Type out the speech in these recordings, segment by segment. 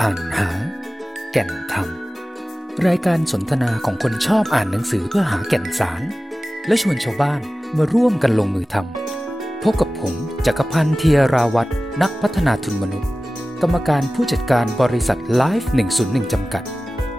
อ่านหา แก่นธรรม รายการสนทนาของคนชอบอ่านหนังสือเพื่อหาแก่นสาร และชวนชาวบ้านมาร่วมกันลงมือทำพบกับผมจักรพันธ์เทียราวัตรนักพัฒนาทุนมนุษย์ กรรมการผู้จัดการบริษัทไลฟ์101 จำกัด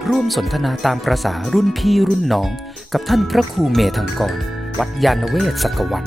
ร่วมสนทนาตามประษารุ่นพี่รุ่นน้อง กับท่านพระครูเมธังกร วัดยานเวศสักวัน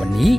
วันนี้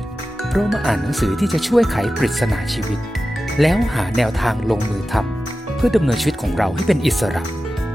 เรามาอ่านหนังสือที่จะช่วยไขปริศนาชีวิต แล้วหาแนวทางลงมือทำ เพื่อดำเนินชีวิตของเราให้เป็นอิสระ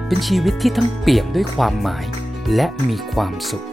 เป็นชีวิตที่ทั้งเปี่ยมด้วยความหมาย และมีความสุข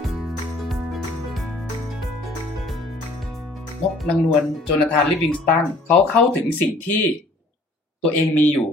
นกนางนวลโจนาธานลิฟวิงสตันเขาเข้าถึงสิ่งที่ตัวเองมีอยู่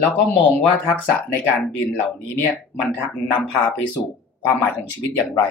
แล้วก็มองว่าทักษะในการบินเหล่านี้เนี่ยมันนำพาไปสู่ความหมายของชีวิตอย่างไร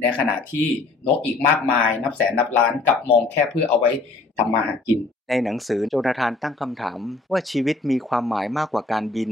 ในขณะที่นกอีกมากมาย นับแสนนับล้านกลับมองแค่เพื่อเอาไว้ ทำมาหากิน ในหนังสือโจนาธานตั้งคำถามว่าชีวิตมีความหมายมากกว่าการบิน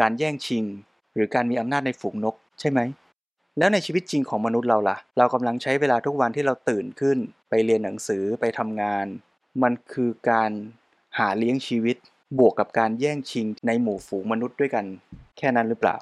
การแย่งชิง หรือการมีอำนาจในฝูงนก ใช่ไหม แล้วในชีวิตจริงของมนุษย์เราล่ะ เรากำลังใช้เวลาทุกวันที่เราตื่นขึ้น ไปเรียนหนังสือไปทำงาน มันคือการหาเลี้ยงชีวิต บวกกับการแย่งชิงในหมู่ฝูงมนุษย์ด้วยกัน แค่นั้นหรือเปล่า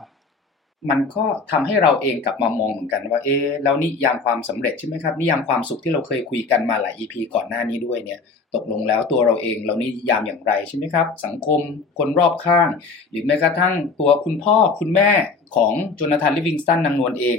มันก็ทำให้เราเองกลับมามองเหมือนกันว่า เอ๊แล้วนิยามความสำเร็จใช่ไหมครับนิยามความสุขที่เราเคยคุยกันมาหลาย EP ก่อนหน้านี้ด้วยเนี่ย ตกลงแล้วตัวเราเองเรานิยามอย่างไรใช่ไหมครับ สังคมคนรอบข้าง หรือแม้กระทั่งตัวคุณพ่อคุณแม่ของโจนาธานลิฟวิงสตันนางนวลเอง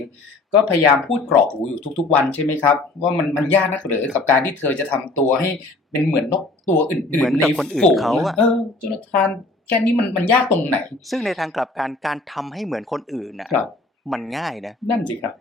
ก็พยายามพูดกรอกหูอยู่ทุก ๆ วันใช่ไหมครับ ว่ามันมันยากนักหรือกับการที่เธอจะทำตัวให้เป็นเหมือนนกตัวอื่นเหมือนๆในกับคนอื่นฝูงเขาอะเออโจนาธานแค่นี้มันมันยากตรงไหน ซึ่งในทางกลับการการทำให้เหมือนคนอื่นน่ะครับมันง่ายนะนั่นสิครับ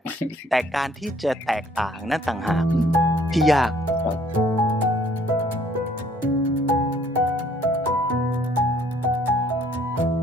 แต่การที่จะแตกต่างนั่นต่างหากที่ยากครับ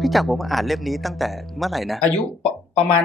พี่จักรบอกว่าอ่านเล่มนี้ตั้งแต่เมื่อไหร่นะ อายุปประมาณ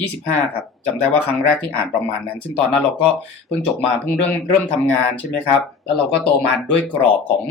24-25 ครับจำได้ว่าครั้งแรกที่อ่านประมาณนั้น ซึ่งตอนนั้นเราก็เพิ่งจบมาเพิ่งเริ่มเริ่มทำงานใช่ไหมครับ แล้วเราก็โตมาด้วยกรอบของ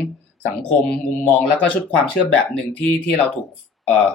สังคมมุมมองแล้วก็ชุดความเชื่อแบบหนึ่งที่ที่เราถูกเอ่อ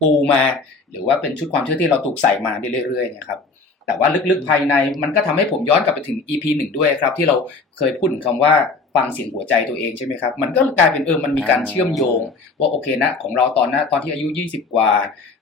ปูมา หรือว่าเป็นชุดความเชื่อที่เราถูกใส่มาเรื่อยๆนะครับแต่ว่าลึกๆภายในมันก็ทำให้ผมย้อนกลับไปถึง EP หนึ่งด้วยครับ ที่เราเคยพูดถึงคำว่า ฟังเสียงหัวใจตัวเองใช่ไหมครับ มันก็กลายเป็นเออมันมีการเชื่อมโยง ว่าโอเคนะ ของเราตอนนะตอนที่อายุ 20 กว่า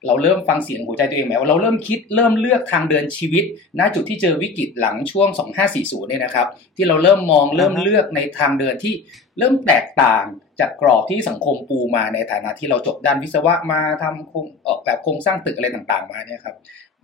เราเริ่มฟังเสียงหัวใจตัวเองไหมว่าเราเริ่มคิดเริ่มเลือกทางเดินชีวิตณจุดที่เจอวิกฤตหลังช่วง 2540เนี่ยนะครับ ที่เราเริ่มมองเริ่มเลือกในทางเดินที่เริ่มแตกต่างจากกรอบที่สังคมปูมาในฐานะที่เราจบด้านวิศวะมาทำโครงออกแบบโครงสร้างตึกอะไรต่างๆมาเนี่ยครับ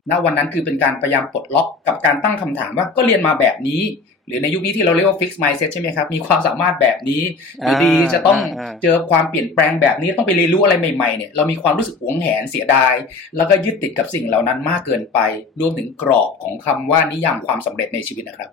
ณวันนั้นคือเป็นการพยายามปลดล็อกกับการตั้งคำถามว่าก็เรียนมาแบบนี้ หรือในยุคนี้ที่เราเรียกว่า fixed mindset ใช่ไหมครับ มีความสามารถแบบนี้อยู่ดีจะต้องอ่าเจอความเปลี่ยนแปลงแบบนี้ต้องไปเรียนรู้อะไรใหม่ๆเนี่ยเรามีความรู้สึกหวงแหนเสียดาย แล้วก็ยึดติดกับสิ่งเหล่านั้นมากเกินไป รวมถึงกรอบของคำว่านิยามความสำเร็จในชีวิตนะครับ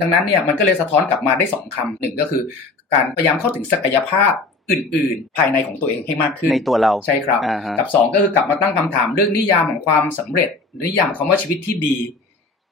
ดังนั้นเนี่ยมันก็เลยสะท้อนกลับมาได้สองคำหนึ่งก็คือ การพยายามเข้าถึงศักยภาพอื่น ๆ ภายในของตัวเองให้มากขึ้นในตัวเราใช่ครับอ่าฮะกับสองก็คือกลับมาตั้งคำถามเรื่องนิยามของความสำเร็จนิยามคำว่าชีวิตที่ดี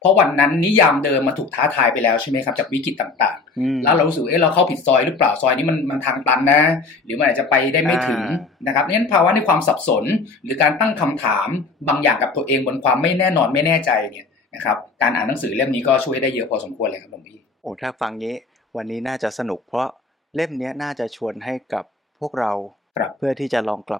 เพราะวันนั้นนิยามเดิมมาถูกท้าทายไปแล้วใช่ไหมครับจากวิกฤตต่างอืมๆแล้วเรารู้สึกเอ๊ะเราเข้าผิดซอยหรือเปล่าซอยนี้มันมันทางตันนะ หรือมันอาจจะไปได้ไม่ถึงอ่นะครับนั้นภาวะในความสับสน หรือการตั้งคำถามบางอย่างกับตัวเองบนความไม่แน่นอนไม่แน่ใจเนี่ยนะครับการอ่านหนังสือเล่มนี้ก็ช่วยได้เยอะพอสมควรเลยครับหลวงพี่โอ้ถ้าฟังงี้วันนี้น่าจะสนุก เพราะเล่มเนี้ยน่าจะชวนให้กับพวกเราครับเพื่อที่จะลองกลั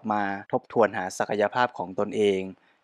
บมาทบทวนหาศักยภาพของตนเอง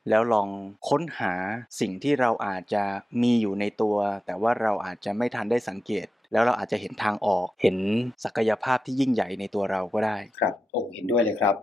แล้วลองค้นหาสิ่งที่เราอาจจะมีอยู่ในตัว แต่ว่าเราอาจจะไม่ทันได้สังเกต แล้วเราอาจจะเห็นทางออกเห็นศักยภาพที่ยิ่งใหญ่ในตัวเราก็ได้ครับโอ้เห็นด้วยเลยครับ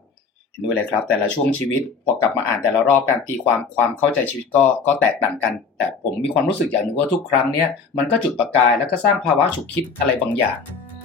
เห็นด้วยเลยครับ แต่ละช่วงชีวิตพอกลับมาอ่านแต่ละรอบการตีความความเข้าใจชีวิตก็ก็แตกต่างกัน แต่ผมมีความรู้สึกอย่างหนึ่งว่าทุกครั้งเนี้ยมันก็จุดประกายแล้วก็สร้างภาวะฉุกคิดอะไรบางอย่าง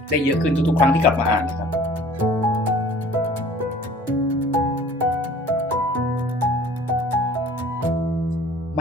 ได้เยอะขึ้นทุกๆครั้งที่กลับมาอ่านนะครับ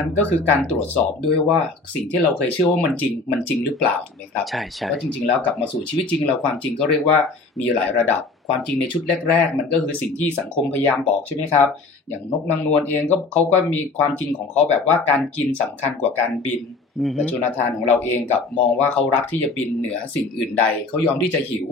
มันก็คือการตรวจสอบด้วยว่าสิ่งที่เราเคยเชื่อว่ามันจริงมันจริงหรือเปล่าถูกไหมครับใช่ใช่ว่าจริง ๆ แล้วกลับมาสู่ชีวิตจริงเราความจริงก็เรียกว่ามีหลายระดับความจริงในชุดแรก ๆ มันก็คือสิ่งที่สังคมพยายามบอกใช่ไหมครับ อย่างนกนางนวลเองก็เขาก็มีความจริงของเขาแบบว่าการกินสำคัญกว่าการบินอือฮึแต่โจนาธานของเราเองกับมองว่าเขารักที่จะบินเหนือสิ่งอื่นใดเขายอมที่จะหิว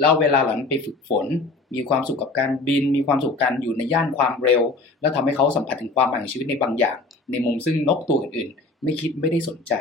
แล้วเวลาหลังไปฝึกฝน มีความสุขกับการบิน มีความสุขกับการอยู่ในย่านความเร็ว แล้วทำให้เขาสัมผัสถึงความหมายของชีวิตในบางอย่าง ในมุมซึ่งนกตัวอื่นๆ ไม่คิดไม่ได้สนใจ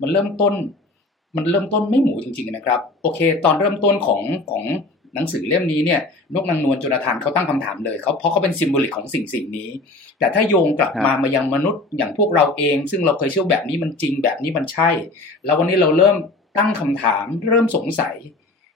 มันเริ่มต้น มันเริ่มต้นไม่หมูจริงๆนะครับ โอเค ตอนเริ่มต้นของของหนังสือเล่มนี้เนี่ยนกนางนวลจุลธานเขาตั้งคำถามเลยเขาเพราะเขาเป็นซิมโบลิกของสิ่งสิ่งนี้ แต่ถ้าโยงกลับมามายังมนุษย์อย่างพวกเราเอง ซึ่งเราเคยเชื่อแบบนี้มันจริงแบบนี้มันใช่ แล้ววันนี้เราเริ่มตั้งคำถามเริ่มสงสัย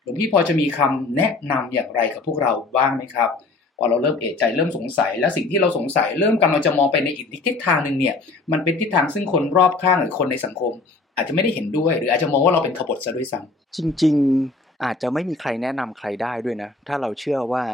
หลวงพี่พอจะมีคำแนะนำอย่างไรกับพวกเราบ้างไหมครับพอเราเริ่มเอะใจเริ่มสงสัย และสิ่งที่เราสงสัย เริ่มกำลังจะมองไปในอีกทิศทางหนึ่งเนี่ย มันเป็นทิศทางซึ่งคนรอบข้างหรือคนในสังคม อาจจะไม่ได้เห็นด้วย หรืออาจจะมองว่าเราเป็นขบฏซะด้วยซ้ำจริง ๆ อาจจะไม่มีใครแนะนำใครได้ด้วยนะ ถ้าเราเชื่อว่า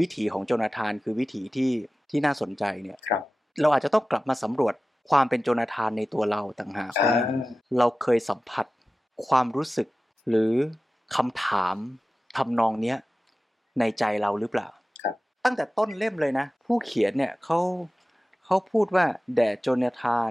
วิถีของโจนาธานคือวิถีที่ที่น่าสนใจเนี่ยครับเราอาจจะต้องกลับมาสำรวจความเป็นโจนาธานในตัวเราต่างหากว่าเราเคยสัมผัสความรู้สึกหรือ คำถามทำนองเนี้ยในใจเราหรือเปล่า ตั้งแต่ต้นเล่มเลยนะ ผู้เขียนเนี่ยเขาเขาพูดว่าแด่โจนาธาน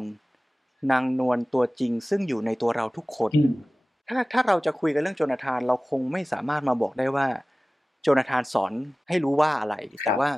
นางนวลตัวจริงซึ่งอยู่ในตัวเราทุกคน ถ้าถ้าเราจะคุยกันเรื่องโจนาธานเราคงไม่สามารถมาบอกได้ว่า โจนาธานสอนให้รู้ว่าอะไร แต่ว่า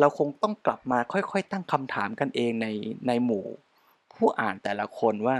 เราคงต้องกลับมาค่อยๆตั้งคำถามกันเองในในหมู่ ผู้อ่านแต่ละคนว่า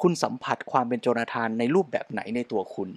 คุณสัมผัสความเป็นโจนาธานในรูปแบบไหนในตัวคุณ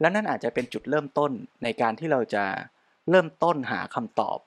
และนั่นอาจจะเป็นจุดเริ่มต้นในการที่เราจะเริ่มต้นหาคำตอบ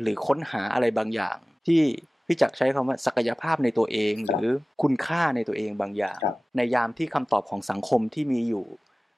หรือค้นหาอะไรบางอย่าง ที่พี่จักใช้คำว่าศักยภาพในตัวเอง หรือคุณค่าในตัวเองบางอย่าง ในยามที่คำตอบของสังคมที่มีอยู่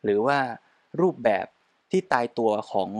หรือว่ารูปแบบที่ตายตัวของ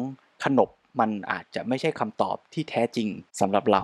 ขนบมันอาจจะไม่ใช่คำตอบที่แท้จริงสำหรับเรา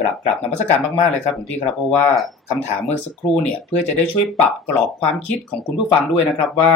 กลับกลับนมัสการมากๆเลยครับผมพี่ครับเพราะว่าคำถามเมื่อสักครู่เนี่ยเพื่อจะได้ช่วยปรับกรอบความคิดของคุณผู้ฟังด้วยนะครับว่า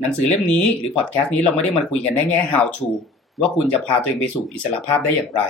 หนังสือเล่มนี้หรือพอดแคสต์นี้เราไม่ได้มาคุยกันในแง่ how to ว่าคุณจะพาตัวเองไปสู่อิสรภาพได้อย่างไร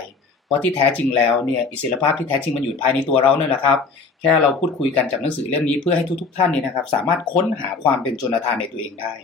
เพราะที่แท้จริงแล้วเนี่ยอิสรภาพที่แท้จริงมันอยู่ภายในตัวเราเนี่ยแหละครับ แค่เราพูดคุยกันจากหนังสือเล่มนี้เพื่อให้ทุก ๆ ท่านเนี่ยนะครับสามารถค้นหาความเป็นโจนาธานในตัวเองได้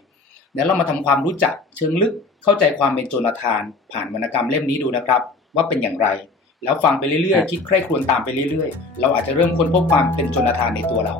เดี๋ยวเรามาทำความรู้จักเชิงลึกเข้าใจความเป็นโจนาธาน ผ่านวรรณกรรมเล่มนี้ดูนะครับ ว่าเป็นอย่างไร แล้วฟังไปเรื่อยๆ คิดใคร่ครวญตามไปเรื่อยๆ เราอาจจะเริ่มค้นพบความเป็นโจนาธานในตัวเรา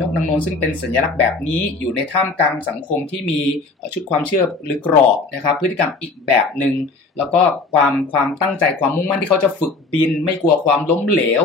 นกนางนวลซึ่งเป็นสัญลักษณ์แบบนี้อยู่ในท่ามกลางสังคมที่มีชุดความเชื่อหรือกรอบนะครับพฤติกรรมอีกแบบหนึง่งแล้วก็ความความตั้งใจความมุ่งมั่นที่เขาจะฝึกบิน ไม่กลัวความล้มเหลว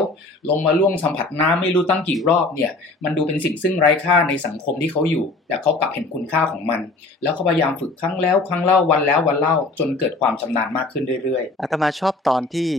ลงมาล่วงสัมผัสน้ำไม่รู้ตั้งกี่รอบเนี่ยมันดูเป็นสิ่งซึ่งไร้ค่าในสังคมที่เขาอยู่ แต่เขากลับเห็นคุณค่าของมัน แล้วเขาพยายามฝึกครั้งแล้วครั้งเล่าวันแล้ววันเล่าจนเกิดความชำนาญมากขึ้นเรื่อยๆอาตมาชอบตอนที่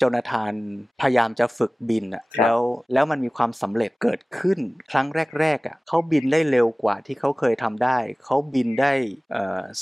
จนาธานพยายามจะฝึกบินอะแล้วแล้วมันมีความสำเร็จเกิดขึ้นครั้งแรกๆอะเขาบินได้เร็วกว่าที่เขาเคยทำได้ เขาบินได้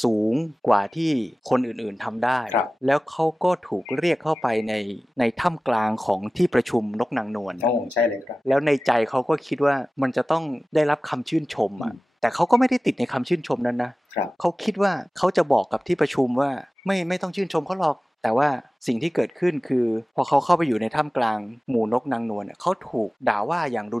สูงกว่าที่คนอื่นๆทำได้ แล้วเขาก็ถูกเรียกเข้าไปในในถ้ำกลางของที่ประชุมนกนางนวลโอ้ใช่เลยครับแล้วในใจเขาก็คิดว่ามันจะต้องได้รับคำชื่นชมอะแต่เขาก็ไม่ได้ติดในคำชื่นชมนั้นนะเขาคิดว่าเขาจะบอกกับที่ประชุมว่าไม่ไม่ต้องชื่นชมเขาหรอก แต่ว่าสิ่งที่เกิดขึ้นคือ พอเขาเข้าไปอยู่ในถ้ำกลางหมู่นกนางนวลเขาถูกด่าว่าอย่างรุ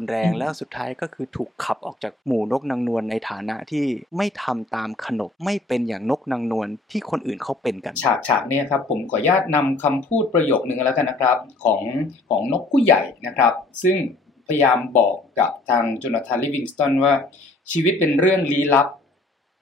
นแรงแล้วสุดท้ายก็คือถูกขับออกจากหมู่นกนางนวลในฐานะที่ไม่ทำตามขนบไม่เป็นอย่างนกนางนวลที่คนอื่นเขาเป็นกัน ฉากฉากนี้ครับผมขออนุญาตนำคำพูดประโยคนึงแล้วกันนะครับของของนกผู้ใหญ่นะครับ ซึ่งพยายามบอกกับทางโจนาธานลิวิงสตันว่าชีวิตเป็นเรื่องลี้ลับ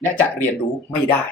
และจะเรียนรู้ไม่ได้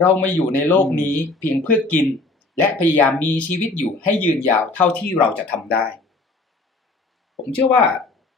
เรามาอยู่ในโลกนี้เพียงเพื่อกิน และพยายามมีชีวิตอยู่ให้ยืนยาวเท่าที่เราจะทำได้ ผมเชื่อว่า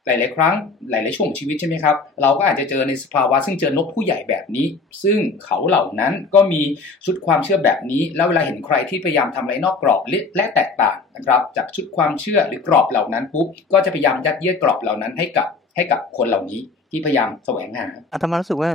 หลาย ๆ ครั้งหลาย ๆ ช่วงชีวิตใช่ไหมครับ เราก็อาจจะเจอในสภาวะซึ่งเจอนกผู้ใหญ่แบบนี้ ซึ่งเขาเหล่านั้นก็มีชุดความเชื่อแบบนี้ แล้วเวลาเห็นใครที่พยายามทำอะไรนอกกรอบและแตกต่างนะครับ จากชุดความเชื่อหรือกรอบเหล่านั้นปุ๊บก็จะพยายามยัดเยียดกรอบเหล่านั้นให้กับให้กับคนเหล่านี้ที่พยายามแสวงหาอาตมารู้สึกว่า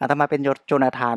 อาตมาเป็นโจนาธาน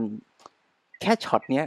แค่ช็อตเนี้ย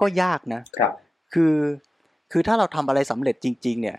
ก็ยากนะครับ คือคือถ้าเราทำอะไรสำเร็จจริง ๆ เนี่ย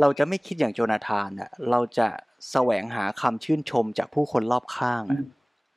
เราจะไม่คิดอย่างโจนาธานอะเราจะแสวงหาคำชื่นชมจากผู้คนรอบข้าง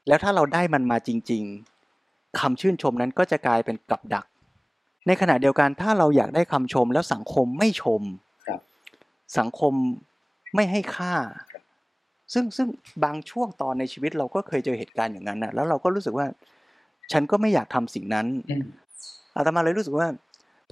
แล้วถ้าเราได้มันมาจริง ๆคำชื่นชมนั้นก็จะกลายเป็นกับดัก ในขณะเดียวกันถ้าเราอยากได้คำชมแล้วสังคมไม่ชมสังคมไม่ให้ค่า ซึ่งซึ่งบางช่วงตอนในชีวิตเราก็เคยเจอเหตุการณ์อย่างนั้นนะแล้วเราก็รู้สึกว่า ฉันก็ไม่อยากทำสิ่งนั้นอาตมาเลยรู้สึกว่า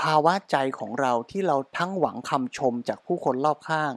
ภาวะใจของเราที่เราทั้งหวังคำชมจากผู้คนรอบข้าง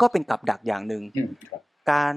ก็เป็นกับดักอย่างหนึ่งการ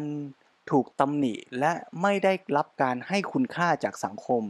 ถูกตำหนิและไม่ได้รับการให้คุณค่าจากสังคม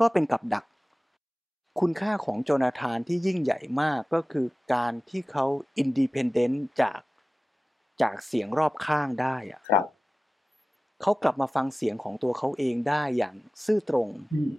ก็เป็นกับดัก คุณค่าของโจนาธานที่ยิ่งใหญ่มากก็คือการที่เขาอินดีเพนเดนต์จากจากเสียงรอบข้างได้อะ เขากลับมาฟังเสียงของตัวเขาเองได้อย่างซื่อตรงอืม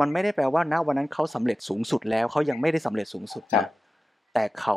มันไม่ได้แปลว่าณวันนั้นเขาสำเร็จสูงสุดแล้วเขายังไม่ได้สำเร็จสูงสุดครันะบแต่เขา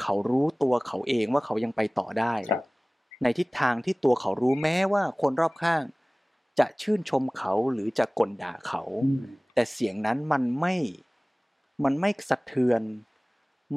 เขารู้ตัวเขาเองว่าเขายังไปต่อได้ครับในทิศทางที่ตัวเขารู้แม้ว่าคนรอบข้าง จะชื่นชมเขาหรือจะกลด่าเขาอืมแต่เสียงนั้นมันไม่มันไม่สะเทือน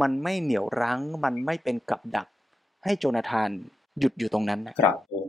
มันไม่เหนียวรั้ง มันไม่เป็นกับดัก ให้โจนาธานหยุดอยู่ตรงนั้นนะครับโอ้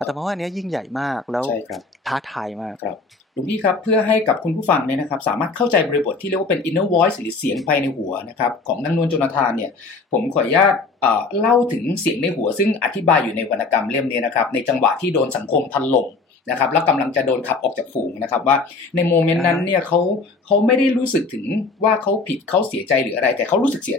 อาตมาว่าอันเนี้ยยิ่งใหญ่มากแล้วใช่ครับท้าทายมากครับหลวงพี่ครับเพื่อให้กับคุณผู้ฟังเนี่ยนะครับสามารถเข้าใจบริบทที่เรียกว่าเป็น inner voice หรือเสียงภายในหัวนะครับของนางนวลโจนาธานเนี่ยผมขออนุญาตเอ่อเล่าถึงเสียงในหัว ซึ่งอธิบายอยู่ในวรรณกรรมเล่มนี้นะครับในจังหวะที่โดนสังคมทันลมนะครับแล้วกำลังจะโดนขับออกจากฝูงนะครับว่าในโมเมนต์นั้นเนี่ยเขาเขาไม่ได้รู้สึกถึงว่าเขาผิดเขาเสียใจหรืออะไร แต่เขารู้สึกเสีย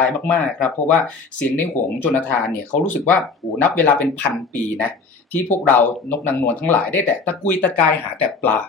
ดายมากๆครับเพราะว่าเสียงในหัวของโจนาธานเนี่ยเขารู้สึกว่าโอ้นับเวลาเป็นพันปีนะ ที่พวกเรานกนางนวลทั้งหลายได้แต่ตะกุยตะกายหาแต่ปลา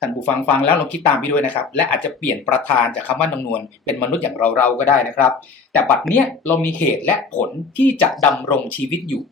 ท่านผู้ฟังฟังแล้วลองคิดตามไปด้วยนะครับ และอาจจะเปลี่ยนประธานจากคำว่านางนวลเป็นมนุษย์อย่างเราเราก็ได้นะครับ แต่บัดเนี้ยเรามีเหตุและผลที่จะดำรงชีวิตอยู่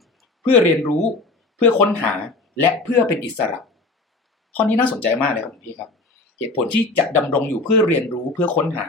เพื่อเรียนรู้เพื่อค้นหาและเพื่อเป็นอิสระข้อนี้น่าสนใจมากเลยครับพี่ครับเหตุผลที่จะดำรงอยู่เพื่อเรียนรู้เพื่อค้นหา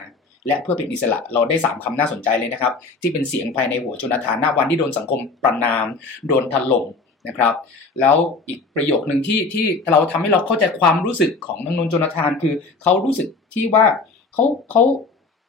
และเพื่อเป็นอิสระเราได้สามคำน่าสนใจเลยนะครับ ที่เป็นเสียงภายในหัวโจนาธานหน้าวันที่โดนสังคมประนาม โดนถล่ม นะครับ แล้วอีกประโยคหนึ่งที่ที่เราทำให้เราเข้าใจความรู้สึกของนางนวลจนาธานคือเขารู้สึกที่ว่าเขาเขา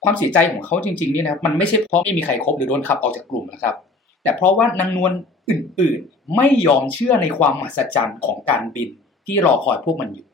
ความเสียใจของเขาจริงๆนี่นะมันไม่ใช่เพราะไม่มีใครครบหรือโดนขับออกจากกลุ่มนะครับ แต่เพราะว่านางนวลอื่นๆ ไม่ยอมเชื่อในความมหัศจรรย์ของการบินที่รอคอยพวกมันอยู่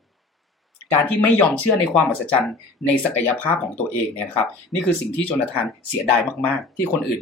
การที่ไม่ยอมเชื่อในความมหัศจรรย์ในศักยภาพของตัวเองเนี่ยครับ นี่คือสิ่งที่จนาธานเสียดายมากๆ ที่คนอื่น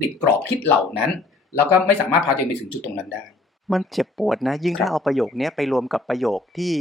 ติดกรอบคิดเหล่านั้น แล้วก็ไม่สามารถพาตัวเองไปถึงจุดตรงนั้นได้ มันเจ็บปวดนะ ยิ่งครับถ้าเอาประโยคเนี้ยไปรวมกับประโยคที่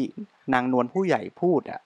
นางนวลผู้ใหญ่พูดอะ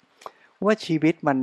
ว่าชีวิตมัน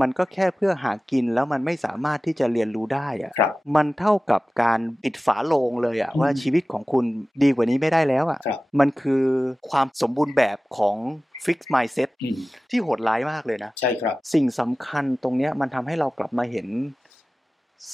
มันก็แค่เพื่อหากินแล้วมันไม่สามารถที่จะเรียนรู้ได้อะครับมันเท่ากับการปิดฝาโลงเลยอะอืมว่าชีวิตของคุณดีกว่านี้ไม่ได้แล้วอะครับมันคือความสมบูรณ์แบบของ fix mindset อืมที่โหดร้ายมากเลยนะ ใช่ครับ สิ่งสำคัญตรงเนี้ยมันทำให้เรากลับมาเห็น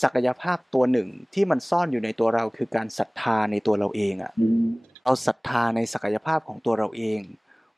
ศักยภาพตัวหนึ่งที่มันซ่อนอยู่ในตัวเราคือการศรัทธาในตัวเราเองอะอืมเราศรัทธาในศักยภาพของตัวเราเอง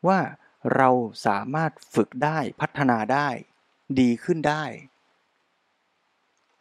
ว่าเราสามารถฝึกได้พัฒนาได้ ดีขึ้นได้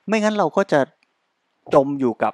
ไม่งั้นเราก็จะจมอยู่กับ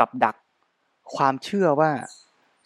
กับดักความเชื่อว่า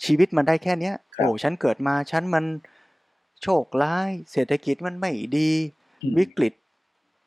ชีวิตมันได้แค่เนี้ยครับโอ้ฉันเกิดมาฉันมันโชคร้าย เศรษฐกิจมันไม่ดีอืมวิกฤต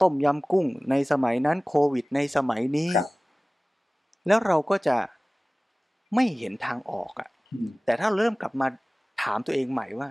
ต้มยำกุ้งในสมัยนั้นโควิดในสมัยนี้ครับแล้วเราก็จะไม่เห็นทางออกอะอืมแต่ถ้าเราเริ่มกลับมาถามตัวเองใหม่ว่า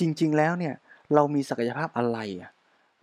จริง ๆ แล้วเนี่ย เรามีศักยภาพอะไรอะ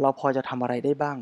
เราพอจะทำอะไรได้บ้าง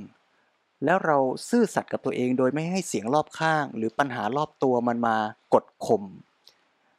แล้วเราซื่อสัตย์กับตัวเองโดยไม่ให้เสียงรอบข้าง หรือปัญหารอบตัวมันมากดข่ม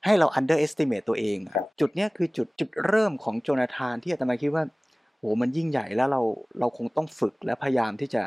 ให้เรา underestimate ตัวเองอะครับจุดเนี้ยคือจุดจุดเริ่มของโจนาธานที่อาตมาคิดว่า โหมันยิ่งใหญ่แล้วเราเราคงต้องฝึกและพยายามที่จะ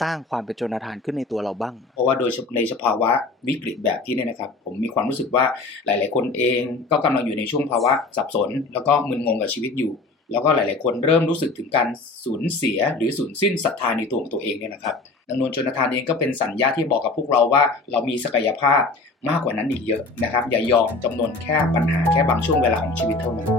สร้างความเป็นโจนาธานขึ้นในตัวเราบ้าง เพราะว่าโดยในสภาวะวิกฤตแบบที่เนี่ยนะครับ ผมมีความรู้สึกว่าหลาย ๆ คนเองก็กำลังอยู่ในช่วงภาวะสับสน แล้วก็มึนงงกับชีวิตอยู่ แล้วก็หลาย ๆ คนเริ่มรู้สึกถึงการสูญเสีย หรือสูญสิ้นศรัทธาในตัวของตัวเองเนี่ยนะครับดังนวนจนาทานเองก็เป็นสัญญาที่บอกกับพวกเราว่า เรามีศักยภาพมากกว่านั้นอีกเยอะนะครับ อย่ายอมจำนวนแค่ปัญหาแค่บางช่วงเวลาของชีวิตเท่านั้น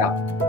ครับ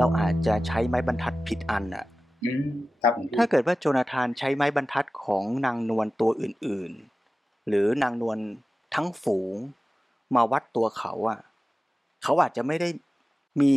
เราอาจจะใช้ไม้บรรทัดผิดอันอะอืมครับผมถ้าเกิดว่าโจนาธานใช้ไม้บรรทัดของนางนวลตัวอื่นๆ หรือนางนวลทั้งฝูงมาวัดตัวเขาอะเขาอาจจะไม่ได้มี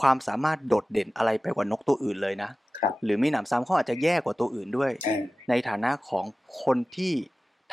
ความสามารถโดดเด่นอะไรไปกว่านกตัวอื่นเลยนะครับหรือมีหนำซ้ำเขาอาจจะแย่กว่าตัวอื่นด้วยอ่าในฐานะของคนที่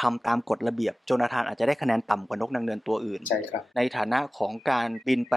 ทำตามกฎระเบียบโจนาธานอาจจะได้คะแนนต่ำกว่านกนางเนือนตัวอื่นใช่ครับในฐานะของการบินไป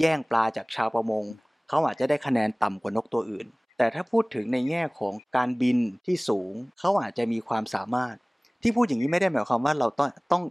แย่งปลาจากชาวประมง เขาอาจจะได้คะแนนต่ำกว่านกตัวอื่น แต่ถ้าพูดถึงในแง่ของการบินที่สูง เขาอาจจะมีความสามารถ ที่พูดอย่างนี้ไม่ได้หมายความว่าเราต้องต้อง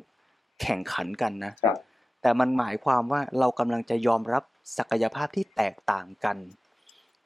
แข่งขันกันนะครับแต่มันหมายความว่าเรากำลังจะยอมรับศักยภาพที่แตกต่างกัน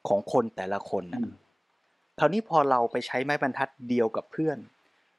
ของคนแต่ละคนนะอืมคราวนี้พอเราไปใช้ไม้บรรทัดเดียวกับเพื่อน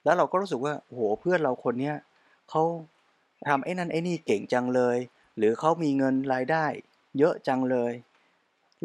แล้วเราก็รู้สึกว่าโอ้โหเพื่อนเราคนเนี้ยเขาทำไอ้นั่นไอ้นี่เก่งจังเลย หรือเขามีเงินรายได้ เยอะจังเลย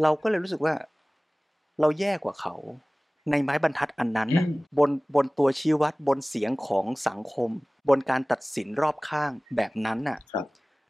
เราก็เลยรู้สึกว่า เราแย่กว่าเขาในไม้บรรทัดอันนั้นน่ะอืมบนบนตัวชี้วัดบนเสียงของสังคม บนการตัดสินรอบข้างแบบนั้นน่ะครับ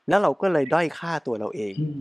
แล้วเราก็เลยด้อยค่าตัวเราเองอืม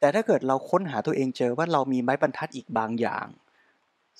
แต่ถ้าเกิดเราค้นหาตัวเองเจอว่าเรามีไม้บรรทัดอีกบางอย่าง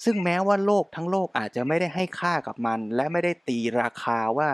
ซึ่งแม้ว่าโลกทั้งโลกอาจจะไม่ได้ให้ค่ากับมัน และไม่ได้ตีราคาว่า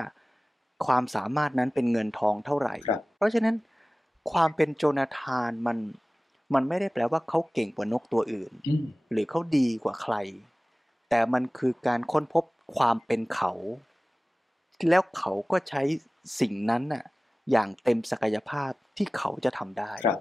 ความสามารถนั้นเป็นเงินทองเท่าไหร่ครับเพราะฉะนั้นความเป็นโจนาธานมัน มันไม่ได้แปลว่าเขาเก่งกว่านกตัวอื่นอืมหรือเขาดีกว่าใคร แต่มันคือการค้นพบความเป็นเขา แล้วเขาก็ใช้สิ่งนั้นน่ะ อย่างเต็มศักยภาพที่เขาจะทำได้ครับ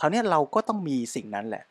คราวเนี้ยเราก็ต้องมีสิ่งนั้นแหละ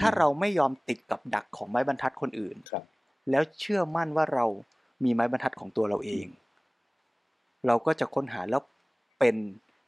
ถ้าเราไม่ยอมติดกับดักของไม้บรรทัดคนอื่นครับ แล้วเชื่อมั่นว่าเรามีไม้บรรทัดของตัวเราเอง เราก็จะค้นหาแล้วเป็น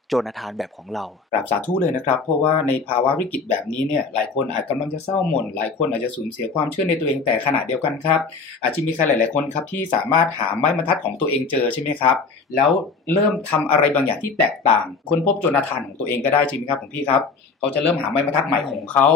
โจนาธานแบบของเรากราบสาธุเลยนะครับ เพราะว่าในภาวะวิกฤตแบบนี้เนี่ยหลายคนอาจกำลังจะเศร้าหม่นหลายคนอาจจะสูญเสียความเชื่อในตัวเองแต่ขณะเดียวกันครับ อาจจะมีใครหลาย ๆ คนครับที่สามารถหาไม้บรรทัดของตัวเองเจอใช่ไหมครับ แล้วเริ่มทำอะไรบางอย่างที่แตกต่าง ค้นพบโจนาธานของตัวเองก็ได้ใช่ไหมครับของพี่ครับเขาจะเริ่มหาไม้บรรทัดใหม่ของเขา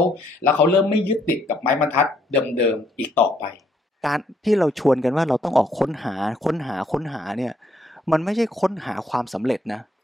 แล้วเขาเริ่มไม่ยึดติดกับไม้บรรทัดเดิม ๆ อีกต่อไป การที่เราชวนกันว่าเราต้องออกค้นหาค้นหาค้นหาเนี่ยมันไม่ใช่ค้นหาความสำเร็จนะครับ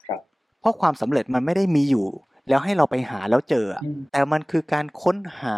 เพราะความสำเร็จมันไม่ได้มีอยู่ แล้วให้เราไปหาแล้วเจออะอืมแต่มันคือการค้นหา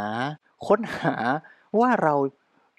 ค้นหาว่าเรา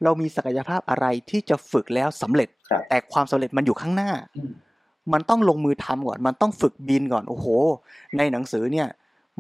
เรามีศักยภาพอะไรที่จะฝึกแล้วสำเร็จครับแต่ความสำเร็จมันอยู่ข้างหน้าอืมมันต้องลงมือทำก่อน มันต้องฝึกบินก่อน โอ้โห ในหนังสือเนี่ย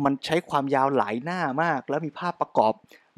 มันใช้ความยาวหลายหน้ามาก แล้วมีภาพประกอบ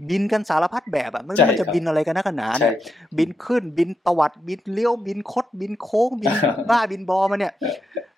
บินกันสารพัดแบบอะไม่ใช่รู้มันจะครับบินอะไรกันนักกันหนาใช่เนี่ย บินขึ้นบินตวัดบินเลี้ยวบินคด บินโค้ง บินบ้าบินบอมาเนี่ย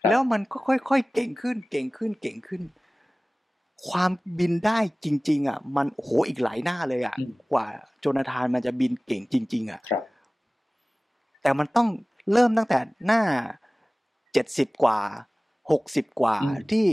ครับแล้วมันก็ค่อยๆเก่งขึ้น เก่งขึ้นเก่งขึ้น ความบินได้จริง ๆ อะ มันโอ้โหอีกหลายหน้าเลยอะอืมกว่าโจนาธานมันจะบินเก่งจริง ๆ อะครับแต่มันต้องเริ่มตั้งแต่หน้าเจ็ดสิบกว่าหกสิบกว่าอืมที่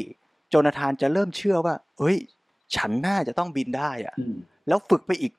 โจนาธานจะเริ่มเชื่อว่า เฮ้ย ฉันน่าจะต้องบินได้อะอืมแล้วฝึกไปอีก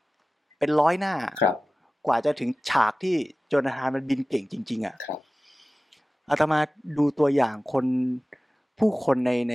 เป็นร้อยหน้าครับ กว่าจะถึงฉากที่โจนาธานมันบินเก่งจริง ๆ อะครับอาตมาดูตัวอย่างคนผู้คนในใน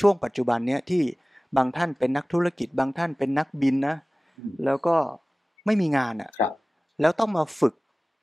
ช่วงปัจจุบันเนี้ยที่บางท่านเป็นนักธุรกิจ บางท่านเป็นนักบินนะอืมแล้วก็ไม่มีงานอะครับแล้วต้องมาฝึก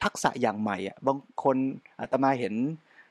ทักษะอย่างใหม่อะบางคนอาตมาเห็น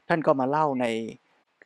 ท่านก็มาเล่าใน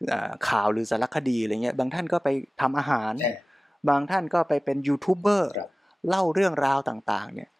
เอ่อข่าวหรือสารคดีอะไรเงี้ย บางท่านก็ไปทำอาหารใช่ บางท่านก็ไปเป็นยูทูบเบอร์ครับเล่าเรื่องราวต่างๆ เนี่ย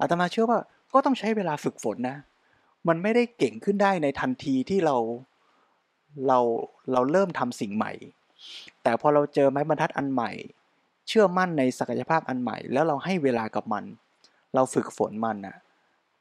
อาตมาเชื่อว่าก็ต้องใช้เวลาฝึกฝนนะ มันไม่ได้เก่งขึ้นได้ในทันทีที่เราเราเราเริ่มทำสิ่งใหม่ แต่พอเราเจอไม้บรรทัดอันใหม่ เชื่อมั่นในศักยภาพอันใหม่ แล้วเราให้เวลากับมัน เราฝึกฝนมันน่ะ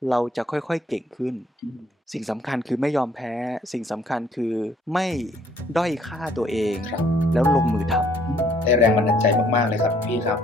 เราจะค่อยๆเก่งขึ้นอืมสิ่งสำคัญคือไม่ยอมแพ้ สิ่งสำคัญคือไม่ด้อยค่าตัวเองครับแล้วลงมือทำได้แรงบันดาลใจมากๆเลยครับพี่ครับ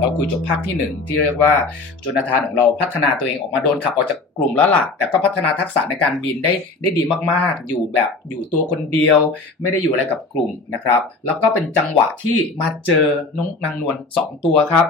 เราคุยจบภาคที่หนึ่งที่เรียกว่าโจนาธานของเราพัฒนาตัวเองออกมาโดนขับออกจากกลุ่มแล้วล่ะ แต่ก็พัฒนาทักษะในการบินได้ได้ดีมากๆ อยู่แบบอยู่ตัวคนเดียว ไม่ได้อยู่อะไรกับกลุ่มนะครับ แล้วก็เป็นจังหวะที่มาเจอน้องนางนวลสองตัวครับ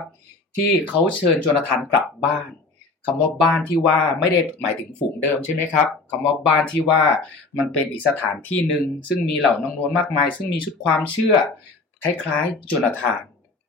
ที่เขาเชิญโจนาธานกลับบ้านคำว่าบ้านที่ว่าไม่ได้หมายถึงฝูงเดิมใช่ไหมครับคำว่าบ้านที่ว่ามันเป็นอีกสถานที่หนึ่งซึ่งมีเหล่านางนวลมากมาย ซึ่งมีชุดความเชื่อ คล้ายๆโจนาธาน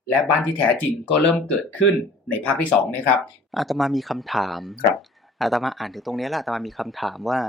และบ้านที่แท้จริงก็เริ่มเกิดขึ้นในภาคที่สองนี่ครับอาตมามีคำถามครับอาตมาอ่านถึงตรงนี้แล้วอาตมามีคำถามว่า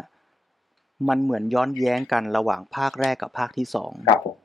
มันเหมือนย้อนแย้งกันระหว่างภาคแรกกับภาคที่สองครับผม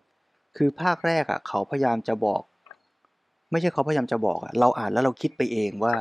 คือภาคแรกอะ เขาพยายามจะบอก ไม่ใช่เขาพยายามจะบอกอะเราอ่านแล้วเราคิดไปเองว่า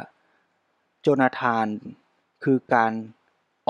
โจนาธานคือการ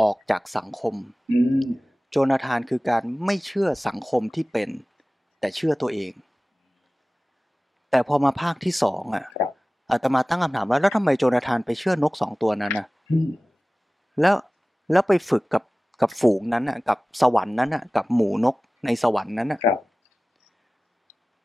ออกจากสังคมอืมโจนาธานคือการไม่เชื่อสังคมที่เป็น แต่เชื่อตัวเอง แต่พอมาภาคที่สองอะครับอาตมาตั้งคำถามว่าแล้วทำไมโจนาธานไปเชื่อนกสองตัวนั้นนะอืมแล้วแล้วไปฝึกกับกับฝูงนั้นอะ กับสวรรค์นั้นอะ กับหมูนกในสวรรค์นั้นอะครับ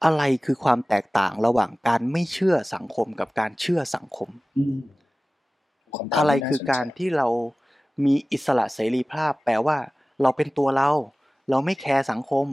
อะไรคือความแตกต่างระหว่างการไม่เชื่อสังคมกับการเชื่อสังคมอืมคำถามอะไรที่น่คือสนใจการที่เรามีอิสระเสรีภาพ แปลว่า เราเป็นตัวเรา เราไม่แคร์สังคม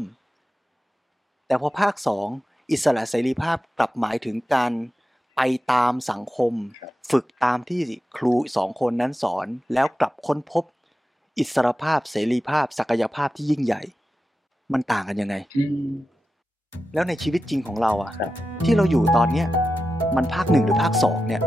แต่พอภาคสองอิสระเสรีภาพกลับหมายถึงการไปตามสังคม ฝึกตามที่ครูสองคนนั้นสอน แล้วกลับค้นพบ อิสรภาพเสรีภาพ ศักยภาพที่ยิ่งใหญ่ มันต่างกันยังไงอืม แล้วในชีวิตจริงของเราอะครับที่เราอยู่ตอนเนี้ยมันภาคหนึ่งหรือภาคสองเนี่ย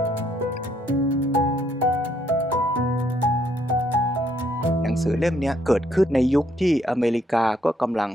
งสือเล่มนี้เกิดขึ้นในยุคที่อเมริกาก็กำลัง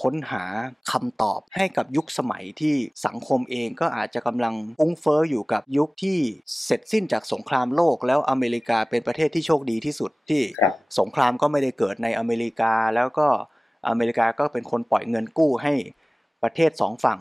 ค้นหาคำตอบให้กับยุคสมัยที่สังคมเองก็อาจจะกำลังฟุ้งเฟอ้ออยู่กับยุคที่เสร็จสิ้นจากสงครามโลก แล้วอเมริกาเป็นประเทศที่โชคดีที่สุดที่สงครามก็ไม่ได้เกิดในอเมริกา แล้วก็อเมริกาก็เป็นคนปล่อยเงินกู้ให้ ประเทศสองฝั่ง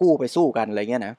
กู้ไปสู้กันอะไรเงี้ยนะ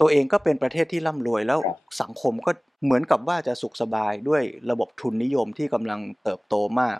ตัวเองก็เป็นประเทศที่ร่ำรวยแล้วสังคมก็เหมือนกับว่าจะสุขสบายด้วยระบบทุนนิยมที่กำลังเติบโตมาก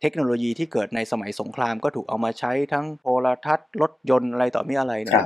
เทคโนโลยีที่เกิดในสมัยสงครามก็ถูกเอามาใช้ทั้งโทรทัศน์รถยนต์อะไรต่อมีอะไรนะ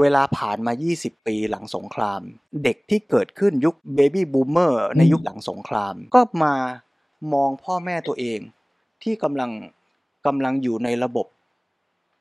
เวลาผ่านมา 20 ปีหลังสงคราม เด็กที่เกิดขึ้นยุคเบบี้บูมเมอร์ในยุคหลังสงคราม ก็มามองพ่อแม่ตัวเอง ที่กำลังกำลังอยู่ในระบบ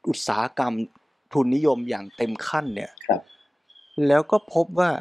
อุตสาหกรรมทุนนิยมอย่างเต็มขั้นเนี่ยแล้วก็พบว่า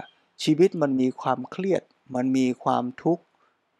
ชีวิตมันมีความเครียด มันมีความทุกข์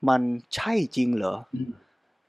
มันใช่จริงเหรอ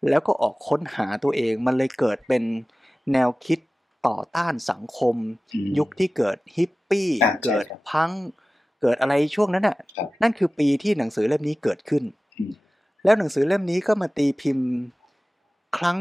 แล้วก็ออกค้นหาตัวเอง มันเลยเกิดเป็นแนวคิดต่อต้านสังคม ยุคที่เกิดฮิปปี้ เกิดพัง เกิดอะไรช่วงนั้นน่ะ นั่นคือปีที่หนังสือเล่มนี้เกิดขึ้น แล้วหนังสือเล่มนี้ก็มาตีพิมพ์ ครั้ง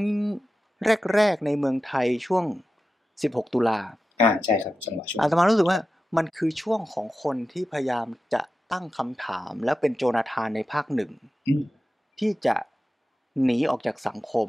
แรก ๆ ในเมืองไทยช่วง 16 ตุลาอ่าใช่ครับจังหวะช่วงอาตมารู้สึกว่ามันคือช่วงของคนที่พยายามจะตั้งคำถามแล้วเป็นโจนาธานในภาคหนึ่งที่จะหนีออกจากสังคม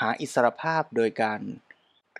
หาอิสรภาพโดยการ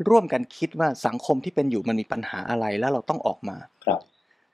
ร่วมกันคิดว่าสังคมที่เป็นอยู่มันมีปัญหาอะไรแล้วเราต้องออกมาครับ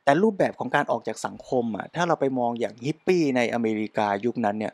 แต่รูปแบบของการออกจากสังคมอะถ้าเราไปมองอย่างฮิปปี้ในอเมริกายุคนั้นเนี่ย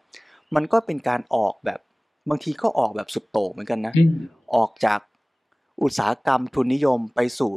มันก็เป็นการออกแบบบางทีก็ออกแบบสุดโต่งเหมือนกันนะ ออกจาก อุตสาหกรรมทุนนิยมไปสู่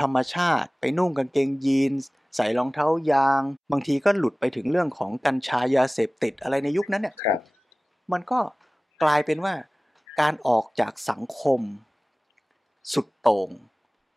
ธรรมชาติ ไปนุ่งกางเกงยีนใส่รองเท้ายาง บางทีก็หลุดไปถึงเรื่องของกัญชายาเสพติดอะไรในยุคนั้นเนี่ยมันก็กลายเป็นว่าการออกจากสังคม สุดโต่ง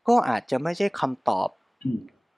ก็อาจจะไม่ใช่คำตอบ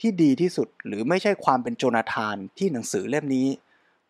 ที่ดีที่สุดหรือไม่ใช่ความเป็นโจนาธานที่หนังสือเล่มนี้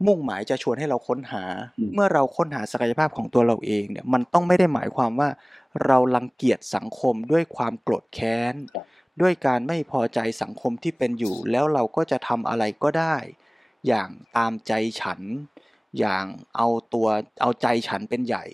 มุ่งหมายจะชวนให้เราค้นหา เมื่อเราค้นหาศักยภาพของตัวเราเองเนี่ยมันต้องไม่ได้หมายความว่า เราลังเกียจสังคมด้วยความโกรธแค้น ด้วยการไม่พอใจสังคมที่เป็นอยู่ แล้วเราก็จะทำอะไรก็ได้ อย่างตามใจฉัน อย่างเอาตัวเอาใจฉันเป็นใหญ่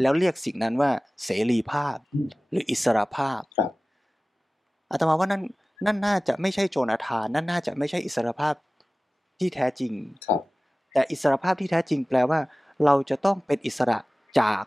แล้วเรียกสิ่งนั้นว่า เสรีภาพ หรืออิสระภาพอาตมาว่านั่นนั่นน่าจะไม่ใช่โจนาธาน นั่นน่าจะไม่ใช่อิสระภาพที่แท้จริง แต่อิสระภาพที่แท้จริงแปลว่า เราจะต้องเป็นอิสระจาก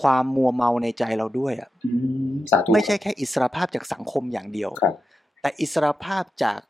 ความมัวเมาในใจเราด้วยอะไม่ใช่แค่อิสรภาพจากสังคมอย่างเดียว แต่อิสรภาพจาก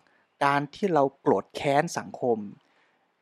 การที่เราโกรธแค้นสังคม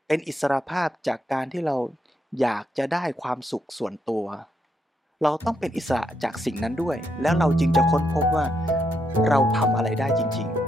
เป็นอิสรภาพจากการที่เราอยากจะได้ความสุขส่วนตัว เราต้องเป็นอิสระจากสิ่งนั้นด้วย แล้วเราจึงจะค้นพบว่าเราทำอะไรได้จริง ๆ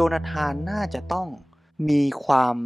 จนาธานน่าจะต้องมีความ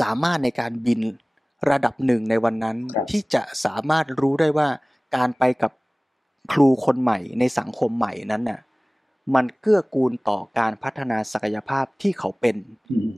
สามารถในการบินระดับหนึ่งในวันนั้น ที่จะสามารถรู้ได้ว่าการไปกับครูคนใหม่ในสังคมใหม่นั้นน่ะมันเกื้อกูลต่อการพัฒนาศักยภาพที่เขาเป็น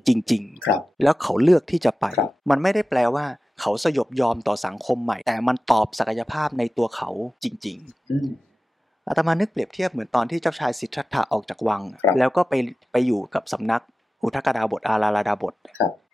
จริง ๆ ครับ แล้วเขาเลือกที่จะไป มันไม่ได้แปลว่าเขาสยบยอมต่อสังคมใหม่ แต่มันตอบศักยภาพในตัวเขาจริง ๆ อาตมานึกเปรียบเทียบเหมือนตอนที่เจ้าชายสิทธัตถะออกจากวัง แล้วก็ไปไปอยู่กับสำนักอุทกดาบทอาราลาดาบท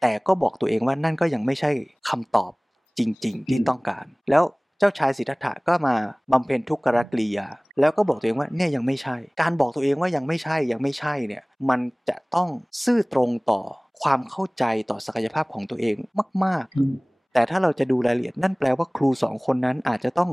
แต่ก็บอกตัวเองว่านั่นก็ยังไม่ใช่คำตอบจริง ๆ ที่ต้องการ แล้วเจ้าชายสิทธัตถะก็มาบำเพ็ญทุกขกริยา แล้วก็บอกตัวเองว่าเนี่ยยังไม่ใช่ การบอกตัวเองว่ายังไม่ใช่ยังไม่ใช่เนี่ยมันจะต้องซื่อตรงต่อความเข้าใจต่อศักยภาพของตัวเองมาก ๆ แต่ถ้าเราจะดูรายละเอียดนั่นแปลว่าครูสองคนนั้นอาจจะต้อง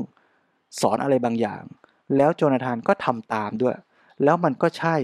สอนอะไรบางอย่าง แล้วโจนาธานก็ทำตามด้วย แล้วมันก็ใช่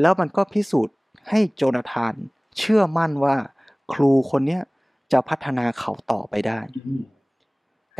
แล้วมันก็พิสูจน์ให้โจนาธานเชื่อมั่นว่าครูคนนี้จะพัฒนาเขาต่อไปได้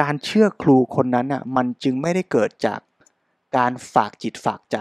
การเชื่อครูคนนั้นอะมันจึงไม่ได้เกิดจากการฝากจิตฝากใจ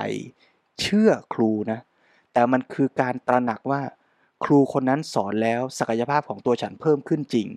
เชื่อครูนะ แต่มันคือการตระหนักว่า ครูคนนั้นสอนแล้วศักยภาพของตัวฉันเพิ่มขึ้นจริง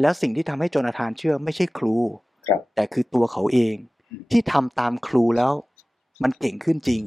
แล้วสิ่งที่ทำให้โจนาธานเชื่อไม่ใช่ครู แต่คือตัวเขาเอง ที่ทำตามครูแล้ว มันเก่งขึ้นจริง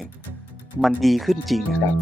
มันดีขึ้นจริงครับ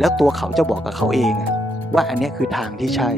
แล้วตัวเขาจะบอกกับเขาเองว่าอันนี้คือทางที่ใช่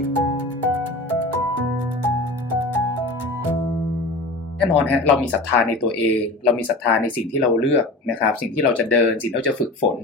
แน่นอนฮะเรามีศรัทธาในตัวเอง เรามีศรัทธาในสิ่งที่เราเลือกนะครับ สิ่งที่เราจะเดิน สิ่งที่เราจะฝึกฝน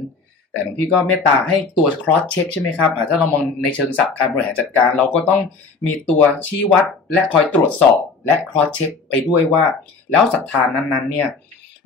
แต่หลวงพี่ก็เมตตาให้ตัว cross check ใช่ไหมครับถ้าเรามองในเชิงศัพท์การบริหารจัดการ เราก็ต้องมีตัวชี้วัดและคอยตรวจสอบและ cross check ไปด้วยว่า แล้วศรัทธานั้นๆเนี่ย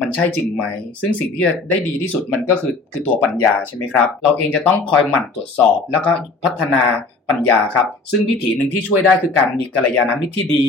มันใช่จริงไหม ซึ่งสิ่งที่จะได้ดีที่สุดมันก็คือคือตัวปัญญาใช่ไหมครับ เราเองจะต้องคอยหมั่นตรวจสอบ แล้วก็พัฒนาปัญญาครับ ซึ่งวิธีหนึ่งที่ช่วยได้คือการมีกัลยาณมิตรที่ดี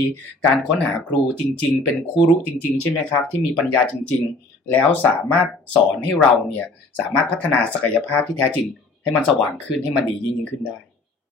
การค้นหาครูจริง ๆ เป็นครูรู้จริง ๆ ใช่ไหมครับ ที่มีปัญญาจริง ๆ แล้วสามารถสอนให้เราเนี่ยสามารถพัฒนาศักยภาพที่แท้จริง ให้มันสว่างขึ้นให้มันดียิ่งยิ่งขึ้นได้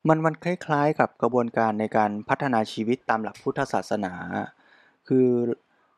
มันมันคล้ายๆ กับกระบวนการในการพัฒนาชีวิตตามหลักพุทธศาสนา คือ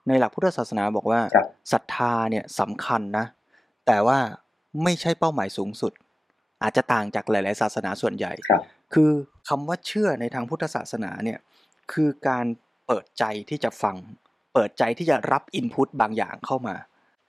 ในหลักพุทธศาสนาบอกว่าครับศรัทธาเนี่ยสำคัญนะ แต่ว่าไม่ใช่เป้าหมายสูงสุด อาจจะต่างจากหลาย ๆ ศาสนาส่วนใหญ่ครับคือคำว่าเชื่อในทางพุทธศาสนาเนี่ยคือการเปิดใจที่จะฟัง เปิดใจที่จะรับอินพุตบางอย่างเข้ามา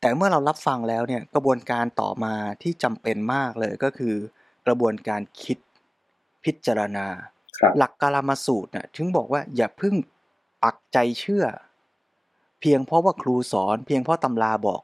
แต่เมื่อเรารับฟังแล้วเนี่ยกระบวนการต่อมาที่จำเป็นมากเลยก็คือ กระบวนการคิดพิจารณาครับหลักกาลามาสูตรน่ะถึงบอกว่าอย่าเพิ่งปักใจเชื่อ เพียงเพราะว่าครูสอน เพียงเพราะตำราบอก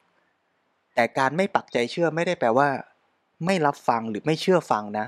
แต่การไม่ปักใจเชื่อไม่ได้แปลว่า ไม่รับฟังหรือไม่เชื่อฟังนะ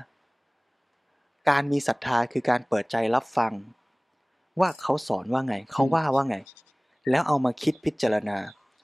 การมีศรัทธาคือการเปิดใจรับฟัง ว่าเขาสอนว่าไง เขาว่าว่าไง แล้วเอามาคิดพิจารณา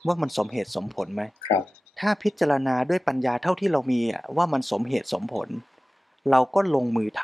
ว่ามันสมเหตุสมผลไหมครับ ถ้าพิจารณาด้วยปัญญาเท่าที่เรามีอะว่ามันสมเหตุสมผล เราก็ลงมือท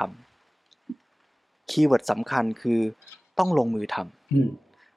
ำคีย์เวิร์ดสำคัญคือต้องลงมือทำอืม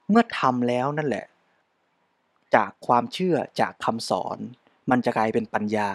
เมื่อทำแล้วนั่นแหละ จากความเชื่อจากคำสอน มันจะกลายเป็นปัญญา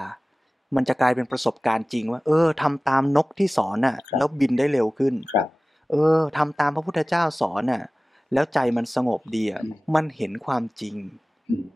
มันจะกลายเป็นประสบการณ์จริงว่า เออทำตามนกที่สอนน่ะ แล้วบินได้เร็วขึ้นครับเออทำตามพระพุทธเจ้าสอนน่ะ แล้วใจมันสงบดีอะอืมมันเห็นความจริงอืม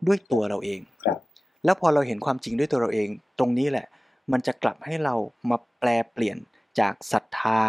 ด้วยตัวเราเองครับ แล้วพอเราเห็นความจริงด้วยตัวเราเอง ตรงนี้แหละ มันจะกลับให้เรามาแปลเปลี่ยนจากศรัทธา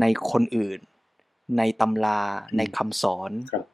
ในคนอื่น ในตำรา ในคำสอนครับ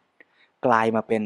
กลายมาเป็น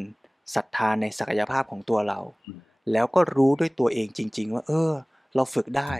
ศรัทธาในศักยภาพของตัวเราอืมแล้วก็รู้ด้วยตัวเองจริง ๆ ว่า เออ เราฝึกได้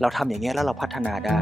เราทำอย่างเงี้ยแล้วเราพัฒนาได้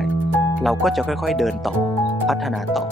เราก็จะค่อย ๆ เดินต่อ พัฒนาต่อ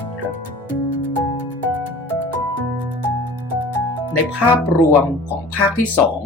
ในภาพรวมของภาคที่สอง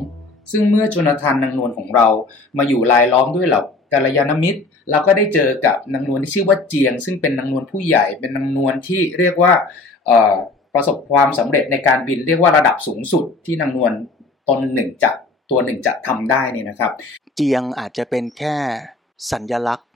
ซึ่งเมื่อโจนาธานนางนวลของเรามาอยู่รายล้อมด้วยเหล่ากัลยาณมิตร เราก็ได้เจอกับนางนวลที่ชื่อว่าเจียง ซึ่งเป็นนางนวลผู้ใหญ่เป็นนางนวลที่เรียกว่าเอ่อประสบความสำเร็จในการบินเรียกว่าระดับสูงสุดที่นางนวลตนหนึ่งจะตัวหนึ่งจะทำได้เนี่ยนะครับ เจียงอาจจะเป็นแค่สัญญลักษณ์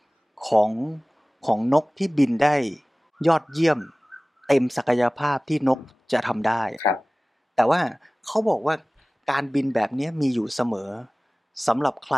ของของนกที่บินได้ยอดเยี่ยม เต็มศักยภาพที่นกจะทำได้ครับ แต่ว่าเขาบอกว่าการบินแบบนี้มีอยู่เสมอสำหรับใคร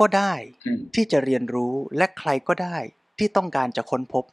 ก็ได้อืมที่จะเรียนรู้และใครก็ได้ที่ต้องการจะค้นพบ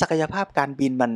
ศักยภาพการบินมัน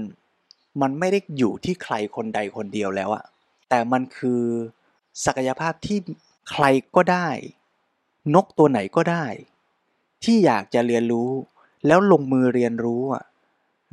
มันไม่ได้อยู่ที่ใครคนใดคนเดียวแล้วอะแต่มันคือศักยภาพที่ใครก็ได้ นกตัวไหนก็ได้ ที่อยากจะเรียนรู้ แล้วลงมือเรียนรู้อะ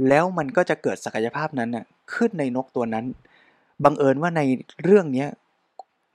แล้วมันก็จะเกิดศักยภาพนั้นน่ะขึ้นในนกตัวนั้น บังเอิญว่าในเรื่องเนี้ย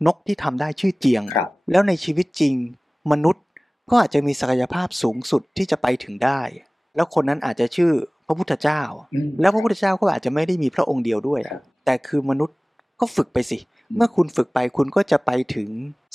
นกที่ทำได้ชื่อเจียงอะครับแล้วในชีวิตจริง มนุษย์ก็อาจจะมีศักยภาพสูงสุดที่จะไปถึงได้ แล้วคนนั้นอาจจะชื่อพระพุทธเจ้าอืมแล้วพระพุทธเจ้าก็อาจจะไม่ได้มีพระองค์เดียวด้วย แต่คือมนุษย์ก็ฝึกไปสิ เมื่อคุณฝึกไปคุณก็จะไปถึง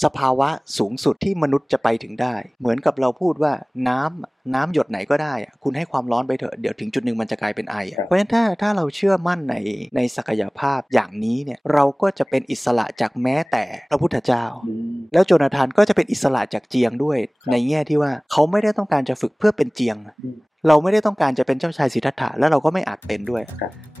สภาวะสูงสุดที่มนุษย์จะไปถึงได้ เหมือนกับเราพูดว่าน้ำน้ำหยดไหนก็ได้อะคุณให้ความร้อนไปเถอะเดี๋ยวถึงจุดหนึ่งมันจะกลายเป็นไออะครับเพราะฉะนั้นถ้าถ้าเราเชื่อมั่นในในศักยภาพอย่างนี้เนี่ยเราก็จะเป็นอิสระจากแม้แต่พระพุทธเจ้าอืมแล้วโจนาธานก็จะเป็นอิสระจากเจียงด้วย ในแง่ที่ว่าเขาไม่ได้ต้องการจะฝึกเพื่อเป็นเจียงอืมเราไม่ได้ต้องการจะเป็นเจ้าชายสิทธัตถะแล้วเราก็ไม่อาจเป็นด้วยครับแ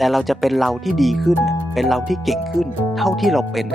ต่เราจะเป็นเราที่ดีขึ้น เป็นเราที่เก่งขึ้นเท่าที่เราเป็น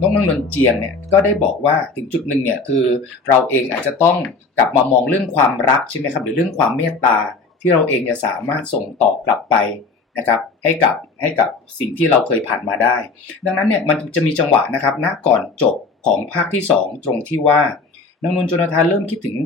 นกนางนวลเจียงเนี่ยก็ได้บอกว่าถึงจุดหนึ่งเนี่ยคือเราเองอาจจะต้องกลับมามองเรื่องความรักใช่ไหมครับหรือเรื่องความเมตตาที่เราเองจะสามารถส่งต่อกลับไปนะครับให้กับให้กับสิ่งที่เราเคยผ่านมาได้ ดังนั้นเนี่ยมันจะมีจังหวะนะครับณก่อนจบของภาคที่สองตรงที่ว่านางนวลโจนาธานเริ่มคิดถึง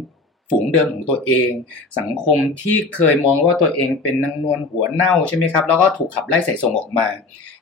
ฝูงเดิมของตัวเอง สังคมที่เคยมองว่าตัวเองเป็นนางนวลหัวเน่าใช่ไหมครับ แล้วก็ถูกขับไล่ใส่ส่งออกมา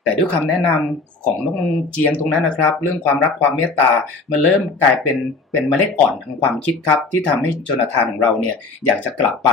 แต่ด้วยคำแนะนำของนกเจียงตรงนั้นนะครับ เรื่องความรักความเมตตา มันเริ่มกลายเป็นเป็นเมล็ดอ่อนทางความคิดครับ ที่ทำให้โจนาธานของเราเนี่ยอยากจะกลับไป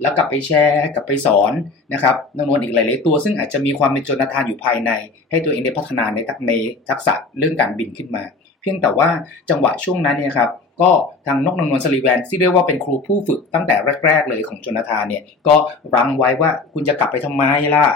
แล้วกลับไปแชร์กลับไปสอนนะครับนางนวลอีกหลายๆตัว ซึ่งอาจจะมีความเป็นโจนาธานอยู่ภายใน ให้ตัวเองได้พัฒนาในทักษะเรื่องการบินขึ้นมา เพียงแต่ว่าจังหวะช่วงนั้นเนี่ยครับ ก็ทางนกนางนวลสลีแวนที่เรียกว่าเป็นครูผู้ฝึกตั้งแต่แรก ๆ เลยของจนาธานเนี่ยก็รังไว้ว่าคุณจะกลับไปทำไมล่ะ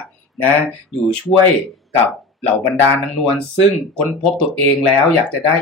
นะอยู่ช่วยกับเหล่าบรรดานางนวลซึ่งค้นพบตัวเองแล้วอยากจะได้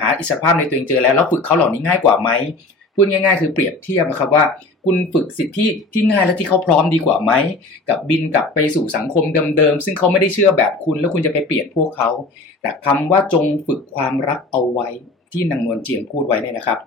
หาอิสรภาพในตัวเองเจอแล้วแล้วฝึกเขาเหล่านี้ง่ายกว่าไหมพูดง่ายๆ คือเปรียบเทียบนะครับว่า คุณฝึกสิทธิที่ที่ง่ายและที่เขาพร้อมดีกว่าไหมกับบินกลับไปสู่สังคมเดิมๆซึ่งเขาไม่ได้เชื่อแบบคุณ แล้วคุณจะไปเปลี่ยนพวกเขา แต่คำว่าจงฝึกความรักเอาไว้ ที่นางนวลเจียงพูดไว้เนี่ยนะครับ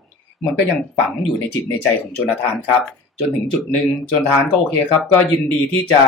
มันก็ยังฝังอยู่ในจิตในใจของโจนาธานครับ จนถึงจุดหนึ่งโจนาธานก็โอเคครับ ก็ยินดีที่จะ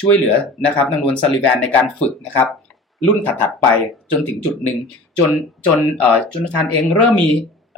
ช่วยเหลือนะครับนางนวลซัลลิแวนในการฝึกนะครับรุ่นถัดๆไปจนถึงจุดหนึ่งจนจนเอ่อโจนาธานเองเริ่มมี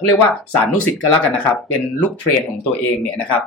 เรียกว่าสานุศิษย์ก็แล้วกันนะครับ เป็นลูก train ของตัวเองเนี่ยนะครับ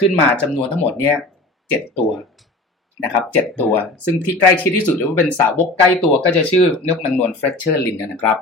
ขึ้นมาจำนวนทั้งหมดเนี่ยเจ็ดตัว นะครับเจ็ดตัว ซึ่งที่ใกล้ชิดที่สุดหรือว่าเป็นสาวกใกล้ตัวก็จะชื่อนกนางนวลเฟลตเชอร์ลินด์นะครับ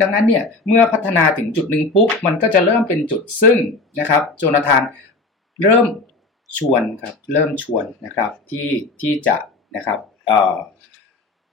ดังนั้นเนี่ยเมื่อพัฒนาถึงจุดหนึ่งปุ๊บมันก็จะเริ่มเป็นจุดซึ่งนะครับโจนาธานเริ่มชวนครับเริ่มชวนนะครับที่ที่จะนะครับเอ่อ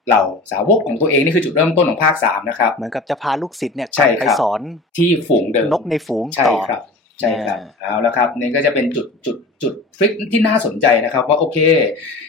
เหล่าสาวกของตัวเองนี่คือจุดเริ่มต้นของภาคสามนะครับเหมือนกับจะพาลูกศิษย์เนี่ยใช่ไปครับสอนที่ฝูงเดิมนกในฝูงใช่ต่อครับ ใช่ครับอ่าเอาแล้วครับนี่ก็จะเป็นจุดจุดจุดฟลิกที่น่าสนใจนะครับ ว่าโอเค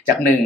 จากหนึ่ง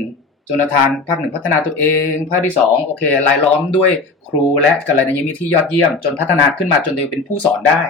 โจนาธานภาคหนึ่งพัฒนาตัวเองภาคที่สองโอเครายล้อมด้วยครูและกัลยาณมิตรที่ยอดเยี่ยม จนพัฒนาขึ้นมาจนตัวเองเป็นผู้สอนได้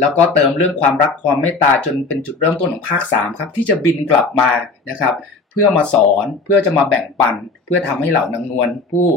แล้วก็เติมเรื่องความรักความเมตตาจนเป็นจุดเริ่มต้นของภาคสามครับ ที่จะบินกลับมานะครับ เพื่อมาสอนเพื่อจะมาแบ่งปัน เพื่อทำให้เหล่านางนวลผู้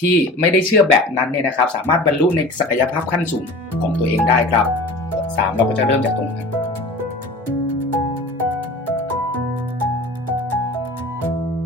ที่ไม่ได้เชื่อแบบนั้นเนี่ยนะครับ สามารถบรรลุในศักยภาพขั้นสูงของตัวเองได้ครับ บทสามเราก็จะเริ่มจากตรงนั้น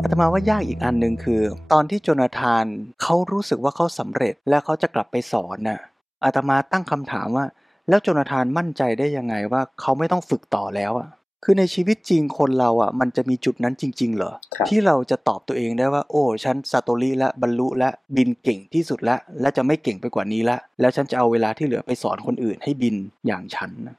อาตมาว่ายากอีกอันหนึ่งคือ ตอนที่โจนาธานเขารู้สึกว่าเขาสำเร็จและเขาจะกลับไปสอนน่ะอาตมาตั้งคำถามว่า แล้วโจนาธานมั่นใจได้ยังไงว่าเขาไม่ต้องฝึกต่อแล้วอะ คือในชีวิตจริงคนเราอะ มันจะมีจุดนั้นจริง ๆ เหรอครับที่เราจะตอบตัวเองได้ว่า โอ้ฉันซาโตริและบรรลุและบินเก่งที่สุดแล้ว และจะไม่เก่งไปกว่านี้ละแล้วฉันจะเอาเวลาที่เหลือไปสอนคนอื่นให้บินอย่างฉันนะ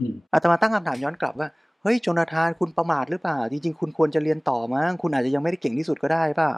อืมอาตมาตั้งคำถามย้อนกลับว่าเฮ้ยโจนาธานคุณประมาทหรือเปล่า จริง ๆ คุณควรจะเรียนต่อมั้งคุณอาจจะยังไม่ได้เก่งที่สุดก็ได้เปล่า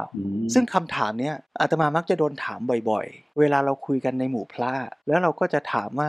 ซึ่งคำถามเนี้ยอาตมามักจะโดนถามบ่อยๆ เวลาเราคุยกันในหมู่พระแล้วเราก็จะถามว่า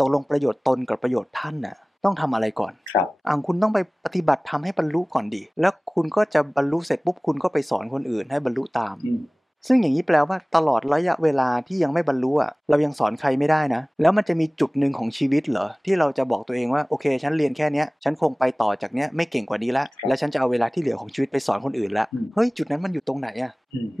ตกลงประโยชน์ตนกับประโยชน์ท่านน่ะ ต้องทำอะไรก่อนครับอ่าคุณต้องไปปฏิบัติทำให้บรรลุก่อนดิแล้วคุณก็จะบรรลุเสร็จปุ๊บคุณก็ไปสอนคนอื่นให้บรรลุตามอืมซึ่งอย่างนี้แปลว่าตลอดระยะเวลาที่ยังไม่บรรลุอะเรายังสอนใครไม่ได้นะ แล้วมันจะมีจุดหนึ่งของชีวิตเหรอที่เราจะบอกตัวเองว่าโอเค ฉันเรียนแค่เนี้ยฉันคงไปต่อจากเนี้ยไม่เก่งกว่านี้ละแล้วฉันจะเอาเวลาที่เหลือของชีวิตไปสอนคนอื่นละเฮ้ยจุดนั้นมันอยู่ตรงไหนอะอืมห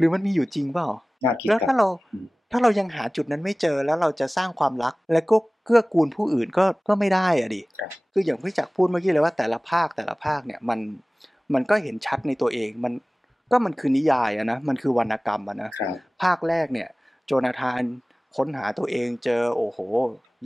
รือมันมีอยู่จริงเปล่าน่าคิดแล้วครัถ้าบเราอืม ถ้าเรายังหาจุดนั้นไม่เจอแล้วเราจะสร้างความรัก และก็เกื้อกูลผู้อื่นก็ก็ไม่ได้อะดิครับคืออย่างพี่จักรพูดเมื่อกี้เลยว่าแต่ละภาคแต่ละภาคเนี่ยมันมันก็เห็นชัดในตัวเองมันก็มันคือนิยายอะนะมันคือวรรณกรรมอะนะครับภาคแรกเนี่ยโจนาธานค้นหาตัวเองเจอโอ้โห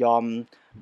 ยอม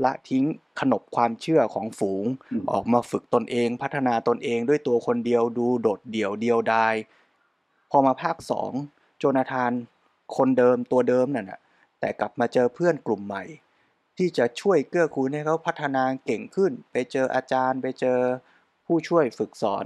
ละทิ้งขนบความเชื่อของฝูงอืมออกมาฝึกตนเองพัฒนาตนเองด้วยตัวคนเดียวดูโดดเดี่ยวเดียวดาย พอมาภาคสองโจนาธาน คนเดิมตัวเดิมนั่นน่ะแต่กลับมาเจอเพื่อนกลุ่มใหม่ ที่จะช่วยเกื้อกูลให้เขาพัฒนาเก่งขึ้น ไปเจออาจารย์ ไปเจอผู้ช่วยฝึกสอน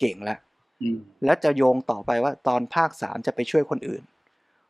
เก่งละอืมแล้วจะโยงต่อไปว่าตอนภาคสามจะไปช่วยคนอื่น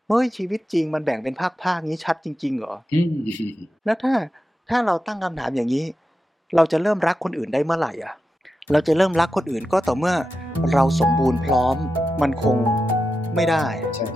เฮ้ยชีวิตจริงมันแบ่งเป็นภาคภาคนี้ชัดจริง ๆ เหรออืมแล้วถ้าถ้าเราตั้งคำถามอย่างนี้ เราจะเริ่มรักคนอื่นได้เมื่อไหร่อะ เราจะเริ่มรักคนอื่นก็ต่อเมื่อเราสมบูรณ์พร้อมมันคงไม่ได้ใช่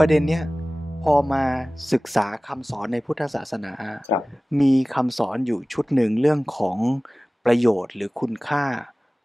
ประเด็นเนี้ยพอมาศึกษาคำสอนในพุทธศาสนาครับมีคำสอนอยู่ชุดหนึ่งเรื่องของประโยชน์หรือคุณค่า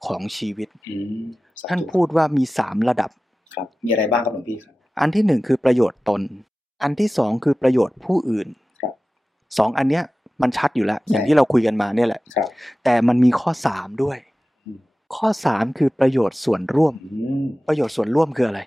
ของชีวิตอืมท่านพูดว่ามีสามระดับครับ มีอะไรบ้างครับหลวงพี่ครับ อันที่หนึ่งคือประโยชน์ตน อันที่สองคือประโยชน์ผู้อื่นครับสองอันเนี้ยมันชัดอยู่แล้ว อย่างใช่ที่เราคุยกันมาเนี่ยแหละครับแต่มันมีข้อสามด้วยอืมข้อสามคือประโยชน์ส่วนร่วมอืมประโยชน์ส่วนร่วมคืออะไร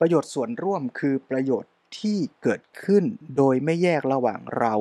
ประโยชน์ส่วนร่วมคือประโยชน์ที่เกิดขึ้นโดยไม่แยกระหว่างเรา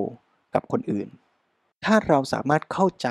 กับคนอื่น ถ้าเราสามารถเข้าใจ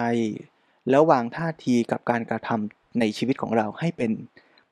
แล้ววางท่าทีกับการกระทำในชีวิตของเราให้เป็น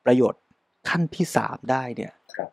ประโยชน์ขั้นที่สามได้เนี่ยครับ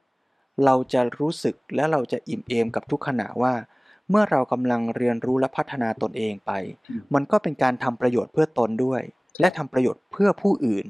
เราจะรู้สึกและเราจะอิ่มเอมกับทุกขณะว่า เมื่อเรากำลังเรียนรู้และพัฒนาตนเองไปอืมมันก็เป็นการทำประโยชน์เพื่อตนด้วย และทำประโยชน์เพื่อผู้อื่น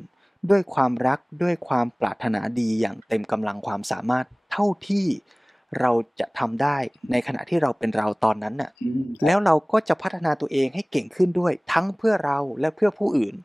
ด้วยความรักด้วยความปรารถนาดีอย่างเต็มกำลังความสามารถเท่าที่เราจะทำได้ในขณะที่เราเป็นเราตอนนั้นน่ะอืมแล้วเราก็จะพัฒนาตัวเองให้เก่งขึ้นด้วย ทั้งเพื่อเราและเพื่อผู้อื่น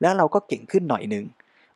แล้วเราก็เก่งขึ้นหน่อยหนึ่ง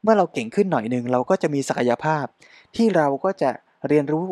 เมื่อเราเก่งขึ้นหน่อยหนึ่งเราก็จะมีศักยภาพ ที่เราก็จะเรียนรู้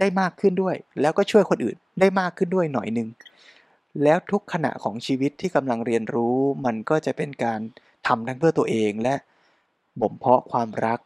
ได้มากขึ้นด้วย แล้วก็ช่วยคนอื่นได้มากขึ้นด้วยหน่อยหนึ่งแล้วทุกขณะของชีวิตที่กำลังเรียนรู้ มันก็จะเป็นการทำทั้งเพื่อตัวเองและ บ่มเพาะความรัก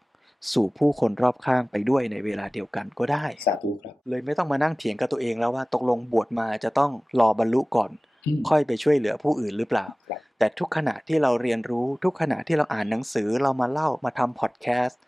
สู่ผู้คนรอบข้างไปด้วยในเวลาเดียวกันก็ได้ สาธุครับ เลยไม่ต้องมานั่งเถียงกับตัวเองแล้วว่าตกลงบวชมาจะต้องรอบรรลุก่อนอืมค่อยไปช่วยเหลือผู้อื่นหรือเปล่าครับแต่ทุกขณะที่เราเรียนรู้ทุกขณะที่เราอ่านหนังสือเรามาเล่ามาทำพอดแคสต์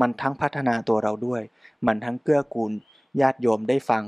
มันทั้งพัฒนาตัวเราด้วย มันทั้งเกื้อกูลญาติโยมได้ฟัง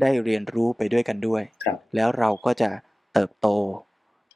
ได้เรียนรู้ไปด้วยกันด้วยครับแล้วเราก็จะเติบโต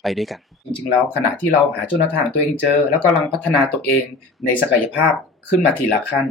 ไปด้วยกัน จริงๆแล้วขณะที่เราหาจุดทางตัวเองเจอ แล้วกำลังพัฒนาตัวเองในศักยภาพขึ้นมาทีละขั้น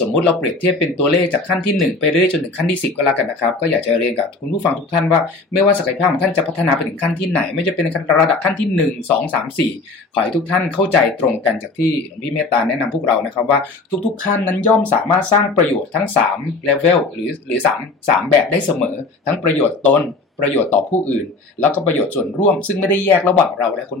สมมุติเราเปรียบเทียบเป็นตัวเลขจากขั้นที่ 1 ไปเรื่อยจนถึงขั้นที่ 10 ก็แล้วกันนะครับ ก็อยากจะเรียนกับคุณผู้ฟังทุกท่านว่าไม่ว่าศักยภาพของท่านจะพัฒนาไปถึงขั้นที่ไหน ไม่จะเป็นระดับขั้นที่ 1 2 3 4 ขอให้ทุกท่านเข้าใจตรงกันจากที่หลวงพี่เมตตาแนะนำพวกเรานะครับว่าทุกๆ ขั้นนั้นย่อมสามารถสร้างประโยชน์ทั้ง3 level หรือหรือ 3 3 แบบได้เสมอ ทั้งประโยชน์ตน ประโยชน์ต่อผู้อื่น แล้วก็ประโยชน์ส่วนร่วม ซึ่งไม่ได้แยกระหว่างเราและคน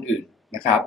อื่นนะครับ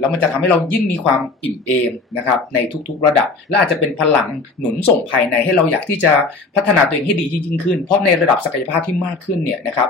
แล้วมันจะทำให้เรายิ่งมีความอิ่มเอมนะครับในทุกๆระดับ และอาจจะเป็นพลังหนุนส่งภายในให้เราอยากที่จะพัฒนาตัวเองให้ดียิ่งขึ้น เพราะในระดับศักยภาพที่มากขึ้นเนี่ยนะครับ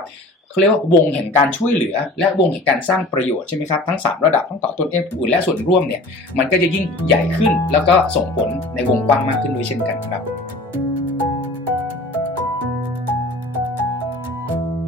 เขาเรียกว่าวงแห่งการช่วยเหลือ และวงแห่งการสร้างประโยชน์ใช่ไหมครับทั้ง 3 ระดับทั้งต่อตนเองผู้อื่นและส่วนร่วมเนี่ยมันก็จะยิ่งใหญ่ขึ้น แล้วก็ส่งผลในวงกว้างมากขึ้นด้วยเช่นกันครับ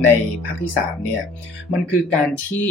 ในภาคที่3เนี่ยมันคือการที่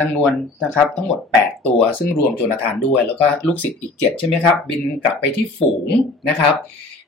นางนวลนะครับทั้งหมด 8 ตัวซึ่งรวมโจนาธานด้วย แล้วก็ลูกศิษย์อีก 7 ใช่ไหมครับ บินกลับไปที่ฝูงนะครับ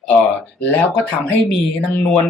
เอ่อแล้วก็ทำให้มีนางนวล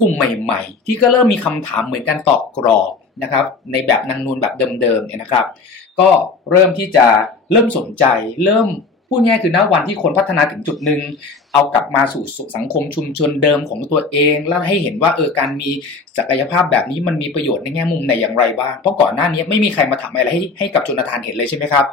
กลุ่มใหม่ ๆ ที่ก็เริ่มมีคำถามเหมือนกันตอบกรอบนะครับในแบบนางนวลแบบเดิมๆเนี่ยนะครับ ก็เริ่มที่จะเริ่มสนใจ เริ่มพูดง่ายคือณวันที่คนพัฒนาถึงจุดหนึ่ง เอากลับมาสู่สังคมชุมชนเดิมของตัวเอง แล้วให้เห็นว่าเออการมีศักยภาพแบบนี้มันมีประโยชน์ในแง่มุมไหนอย่างไรบ้างเพราะก่อนหน้านี้ไม่มีใครมาทำอะไรให้ให้กับจนทานเห็นเลยใช่ไหมครับ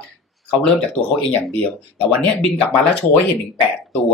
เขาเริ่มจากตัวเขาเองอย่างเดียว แต่วันนี้บินกลับมาแล้วโชว์ให้เห็นถึง 8 ตัว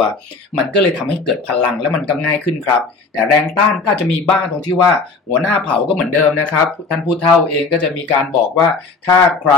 มันก็เลยทำให้เกิดพลังและมันก็ง่ายขึ้นครับ แต่แรงต้านก็จะมีบ้างตรงที่ว่าหัวหน้าเผาก็เหมือนเดิมนะครับ ท่านผู้เฒ่าเองก็จะมีการบอกว่า ถ้าใคร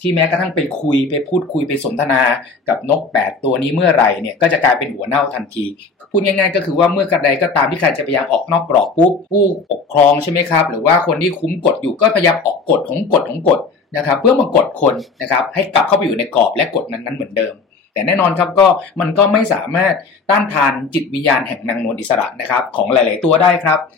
ที่แม้กระทั่งไปคุยไปพูดคุยไปสนทนากับนก 8 ตัวนี้เมื่อไหร่เนี่ยก็จะกลายเป็นหัวเน่าทันทีพูดง่ายๆ ก็คือว่าเมื่อกระใดก็ตามที่ใครจะพยายามออกนอกกรอบปุ๊บผู้ปกครองใช่ไหมครับ หรือว่าคนที่คุ้มกฎอยู่ก็พยายามออกกฎของกฎของกฎ นะครับ เพื่อมากดคนนะครับ ให้กลับเข้าไปอยู่ในกรอบและกฎนั้นๆเหมือนเดิม แต่แน่นอนครับก็มันก็ไม่สามารถต้านทานจิตวิญญาณแห่งนางนวลอิสระนะครับ ของหลาย ๆ ตัวได้ครับ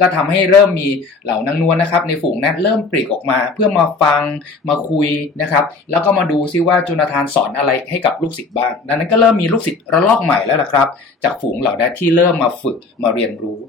ก็ทำให้เริ่มมีเหล่านางนวลนะครับ ในฝูงนั้นเริ่มปลีกออกมา เพื่อมาฟังมาคุยนะครับ แล้วก็มาดูซิว่าจุนทานสอนอะไรให้กับลูกศิษย์บ้าง ดังนั้นก็เริ่มมีลูกศิษย์ระลอกใหม่แล้วนะครับ จากฝูงเหล่านั้นที่เริ่มมาฝึกมาเรียนรู้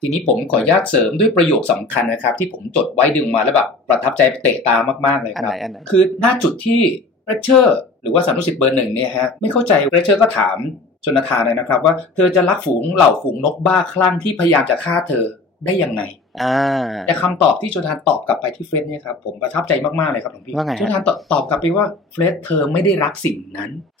ทีนี้ผมขออนุญาตเสริมด้วยประโยคสำคัญนะครับ ที่ผมจดไว้ดึงมาแล้วแบบประทับใจเตะตามากๆเลยอันคไหรันบอันไหนคือหน้าจุดที่เรเชอร์หรือว่าสานุสิทธิ์เบอร์หนึ่งเนี่ยฮะไม่เข้าใจเรเชอร์ก็ถามจนทานเลยนะครับ ว่าเธอจะรักฝูงเหล่าฝูงนกบ้าคลั่งที่พยายามจะฆ่าเธอได้ยังไงอ่าแต่คำตอบที่จนทานตอบกลับไปที่เฟรดเนี่ยครับผมประทับใจมากๆเลยครับหลวงพี่ว่าไงฮะจนทานตอบตอบกลับไปว่าเฟรดเธอไม่ได้รักสิ่งนั้น เ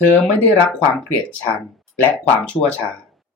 ธอไม่ได้รักความเกลียดชังและความชั่วช้า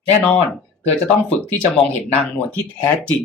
แน่นอน เธอจะต้องฝึกที่จะมองเห็นนางนวลที่แท้จริง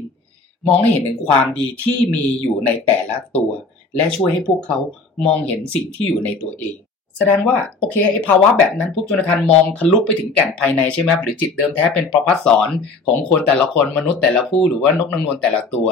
มองให้เห็นถึงความดีที่มีอยู่ในแต่ละตัว และช่วยให้พวกเขามองเห็นสิ่งที่อยู่ในตัวเอง แสดงว่าโอเคไอ้ภาวะแบบนั้นปุ๊บจนทานมองทะลุไปถึงแก่นภายในใช่ไหมหรือจิตเดิมแท้เป็นประพัดสอนของคนแต่ละคนมนุษย์แต่ละผู้หรือว่านกนางนวลแต่ละตัว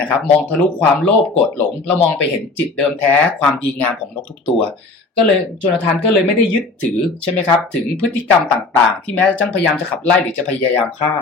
นะครับมองทะลุความโลภโกรธหลง แล้วมองไปเห็นจิตเดิมแท้ความดีงามของนกทุกตัว ก็เลยโจนาธานก็เลยไม่ได้ยึดถือใช่ไหมครับ ถึงพฤติกรรมต่าง ๆ ที่แม้จะพยายามจะขับไล่หรือจะพยายามฆ่า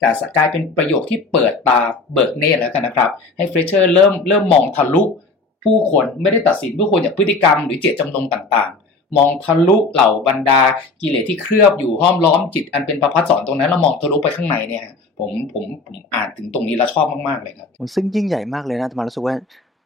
แต่กลายเป็นประโยคที่เปิดตาเบิกเนตรแล้วกันนะครับ ให้เฟลตเชอร์เริ่มเริ่มมองทะลุผู้คนไม่ได้ตัดสินผู้คนจากพฤติกรรมหรือเจตจำนงต่างๆ มองทะลุเหล่าบรรดา กิเลสที่เคลือบอยู่ห้อมล้อมจิตอันเป็นประภัสสรตรงนั้นแล้วมองทะลุไปข้างในเนี่ยผมผมผมอ่านถึงตรงนี้แล้วชอบมากๆเลยครับ ซึ่งยิ่งใหญ่มากเลยนะแต่มารู้สึกว่า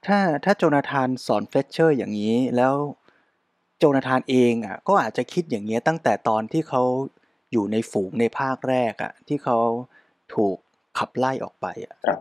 ถ้าถ้าโจนาธานสอนเฟลตเชอร์อย่างนี้แล้ว โจนาธานเองอะก็อาจจะคิดอย่างเงี้ยตั้งแต่ตอนที่เขาอยู่ในฝูงในภาคแรกอะที่เขาถูกขับไล่ออกไปอะครับ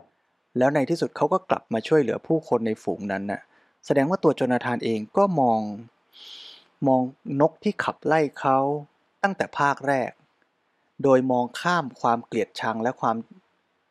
แล้วในที่สุดเขาก็กลับมาช่วยเหลือผู้คนในฝูงนั้นน่ะ แสดงว่าตัวโจนาธานเองก็มองมองนกที่ขับไล่เขาตั้งแต่ภาคแรก โดยมองข้ามความเกลียดชังและความ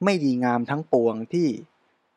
ไม่ดีงามทั้งปวงที่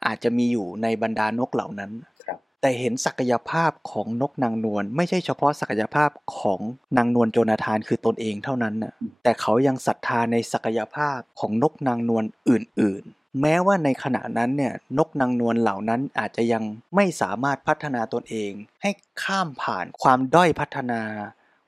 อาจจะมีอยู่ในบรรดานกเหล่านั้นครับ แต่เห็นศักยภาพของนกนางนวลไม่ใช่เฉพาะศักยภาพของนางนวลโจนาธานคือตนเองเท่านั้นน่ะแต่เขายังศรัทธาในศักยภาพของนกนางนวลอื่น ๆแม้ว่าในขณะนั้นเนี่ยนกนางนวลเหล่านั้นอาจจะยังไม่สามารถพัฒนาตนเอง ให้ข้ามผ่านความด้อยพัฒนา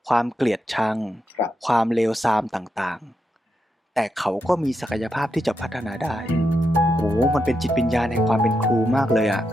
ความเกลียดชังครับความเลวทรามต่างๆ แต่เขาก็มีศักยภาพที่จะพัฒนาได้โอ้โหมันเป็นจิตวิญญาณแห่งความเป็นครูมากเลยอะ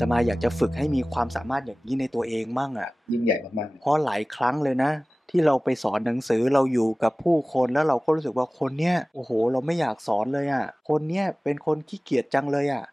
ตมาอยากจะฝึกให้มีความสามารถอย่างนี้ในตัวเองมั่งอะยิ่งใหญ่มากๆเพราะหลายครั้งเลยนะ ที่เราไปสอนหนังสือเราอยู่กับผู้คนแล้วเราก็รู้สึกว่าคนเนี้ยโอ้โห เราไม่อยากสอนเลยอะ่ะ คนเนี้ยเป็นคนขี้เกียจจังเลยอะ่ะ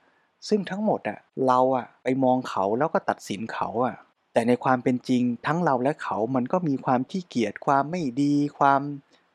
ซึ่งทั้งหมดอะ่ะ เราอะ่ะ ไปมองเขาแล้วก็ตัดสินเขาอะ่ะ แต่ในความเป็นจริงทั้งเราและเขามันก็มีความขี้เกียจความไม่ดีความ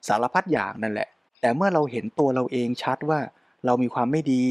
สารพัดอย่างนั่นแหละ แต่เมื่อเราเห็นตัวเราเองชัดว่า เรามีความไม่ดี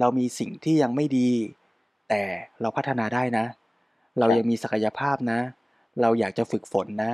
เรามีสิ่งที่ยังไม่ดี แต่เราพัฒนาได้นะ เรายังมีศักยภาพนะ เราอยากจะฝึกฝนนะ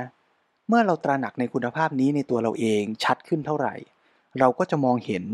เมื่อเราตระหนักในคุณภาพนี้ในตัวเราเองชัดขึ้นเท่าไหร่ เราก็จะมองเห็น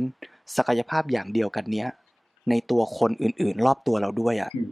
ศักยภาพอย่างเดียวกันเนี้ย ในตัวคนอื่นๆ รอบตัวเราด้วยอะอืม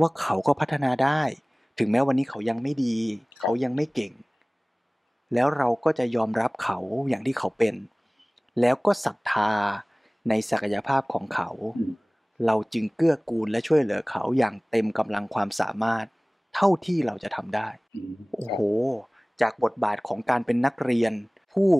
ว่าเขาก็พัฒนาได้ ถึงแม้วันนี้เขายังไม่ดี เขายังไม่เก่ง แล้วเราก็จะยอมรับเขาอย่างที่เขาเป็น แล้วก็ศรัทธาในศักยภาพของเขาอืม เราจึงเกื้อกูลและช่วยเหลือเขาอย่างเต็มกำลังความสามารถ เท่าที่เราจะทำได้อืมโอ้โห จากบทบาทของการเป็นนักเรียน ผู้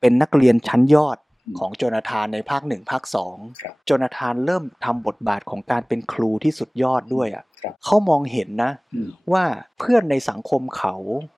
เป็นนักเรียนชั้นยอดของโจนาธานในภาคหนึ่งภาคสองครับโจนาธานเริ่มทำบทบาทของการเป็นครูที่สุดยอดด้วยอะ่ะครับเขามองเห็นนะอืมว่าเพื่อนในสังคมเขา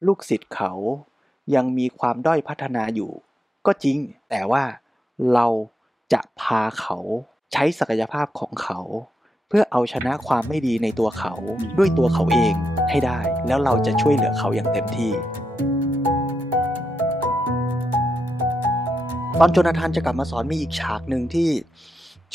ลูกศิษย์เขา ยังมีความด้อยพัฒนาอยู่ ก็จริงแต่ว่าเราจะพาเขา ใช้ศักยภาพของเขา เพื่อเอาชนะความไม่ดีในตัวเขาด้วยตัวเขาเองให้ได้ แล้วเราจะช่วยเหลือเขาอย่างเต็มที่ ตอนโจนาธานจะกลับมาสอนมีอีกฉากหนึ่งที่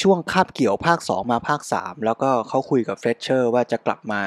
ช่วงคาบเกี่ยวภาคสองมาภาคสามแล้วก็เขาคุยกับเฟรชเชอร์ว่าจะกลับมา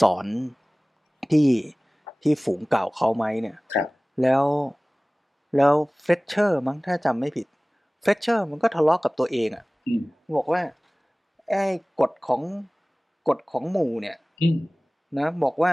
สอนที่ที่ฝูงเก่าเขาไหมเนี่ยครับแล้วแล้วเฟลตเชอร์มั้งถ้าจำไม่ผิดเฟลตเชอร์มันก็ทะเลาะกับตัวเองอะอืม บอกว่า ไอ้กฎของกฎของหมู่เนี่ยอืมนะ บอกว่า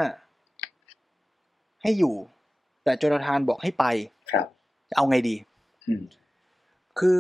ให้อยู่ แต่โจนาธานบอกให้ไปครับ เอาไงดีอืมคือ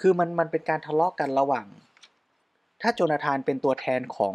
คือมันมันเป็นการทะเลาะกันระหว่าง ถ้าโจนาธานเป็นตัวแทนของ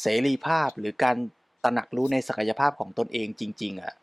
เสรีภาพหรือการตระหนักรู้ในศักยภาพของตนเองจริง ๆอะ่ะ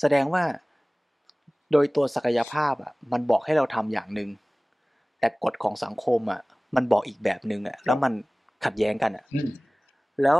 แสดงว่าโดยตัวศักยภาพอะ่ะ มันบอกให้เราทำอย่างหนึ่ง แต่กฎของสังคมอะ่ะ มันบอกอีกแบบหนึ่งอะ่ะ แล้วมันขัดแย้งกันอะอืมแล้ว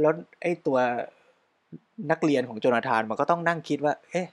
แล้วไอ้ตัวนักเรียนของโจนาธานมันก็ต้องนั่งคิดว่า เอ๊ะ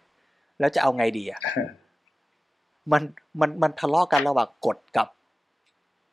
แล้วจะเอาไงดีอะมันมันมันทะเลาะกันระหว่างกฎกับ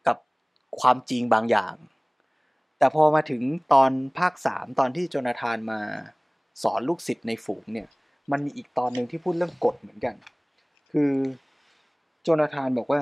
กับความจริงบางอย่าง แต่พอมาถึงตอนภาคสามตอนที่โจนาธานมาสอนลูกศิษย์ในฝูงเนี่ย มันมีอีกตอนหนึ่งที่พูดเรื่องกฎเหมือนกัน คือโจนาธานบอกว่า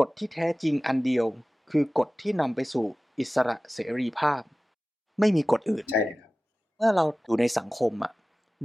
กฎที่แท้จริงอันเดียว คือกฎที่นำไปสู่อิสระเสรีภาพ ไม่มีกฎอื่นใช่ครับเมื่อเราอยู่ในสังคมอะ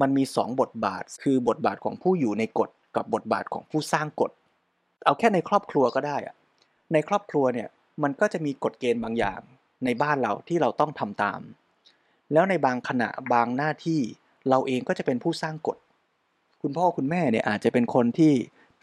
มันมีสองบทบาท คือบทบาทของผู้อยู่ในกฎกับบทบาทของผู้สร้างกฎ เอาแค่ในครอบครัวก็ได้อะในครอบครัวเนี่ยมันก็จะมีกฎเกณฑ์บางอย่าง ในบ้านเราที่เราต้องทำตาม แล้วในบางขณะบางหน้าที่เราเองก็จะเป็นผู้สร้างกฎ คุณพ่อคุณแม่เนี่ยอาจจะเป็นคนที่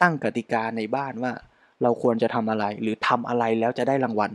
ตั้งกติกาในบ้านว่า เราควรจะทำอะไร หรือทำอะไรแล้วจะได้รางวัล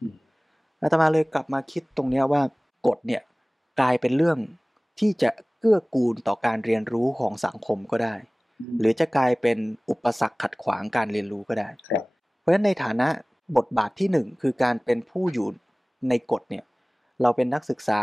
อืมอาตมาเลยกลับมาคิดตรงเนี้ยว่ากฎเนี่ยกลายเป็นเรื่องที่จะเกื้อกูลต่อการเรียนรู้ของสังคมก็ได้ หรือจะกลายเป็นอุปสรรคขัดขวางการเรียนรู้ก็ได้ครับเพราะฉะนั้นในฐานะบทบาทที่หนึ่งคือการเป็นผู้อยู่ในกฎเนี่ยเราเป็นนักศึกษา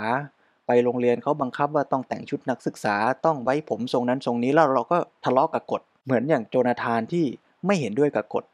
ไปโรงเรียนเขาบังคับว่าต้องแต่งชุดนักศึกษาต้องไว้ผมทรงนั้นทรงนี้แล้วเราก็ทะเลาะกับกฎเหมือนอย่างโจนาธานที่ไม่เห็นด้วยกับกฎ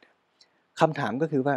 คำถามก็คือว่า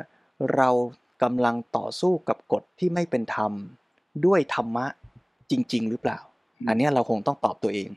เรากำลังต่อสู้กับกฎที่ไม่เป็นธรรมด้วยธรรมะจริง ๆ หรือเปล่า อันเนี้ยเราคงต้องตอบตัวเอง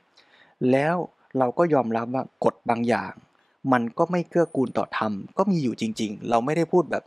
แล้วเราก็ยอมรับว่ากฎบางอย่าง มันก็ไม่เกื้อกูลต่อธรรม ก็มีอยู่จริง ๆ เราไม่ได้พูดแบบ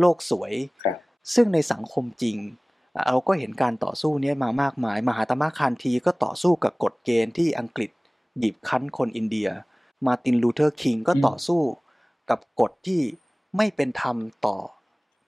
โลกสวยครับซึ่งในสังคมจริง เราก็เห็นการต่อสู้เนี้ยมามากมาย มหาตมะคานธีก็ต่อสู้กับกฎเกณฑ์ที่อังกฤษบีบคั้นคนอินเดีย มาร์ตินลูเธอร์คิงก็ต่อสู้กับกฎที่ ไม่เป็นธรรมต่อ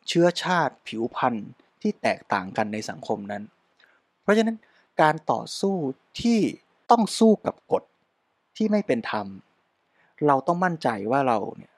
เชื้อชาติผิวพันธุ์ที่แตกต่างกันในสังคมนั้น เพราะฉะนั้นการต่อสู้ที่ต้องสู้กับกฎที่ไม่เป็นธรรม เราต้องมั่นใจว่าเราเนี่ย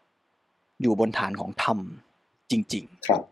อยู่บนฐานของธรรมจริง ๆ ครับ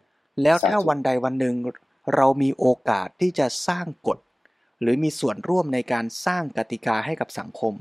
แล้วถ้าสาธุวันใดวันหนึ่งเรามีโอกาสที่จะสร้างกฎ หรือมีส่วนร่วมในการสร้างกติกาให้กับสังคม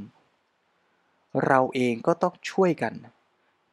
เราเองก็ต้องช่วยกัน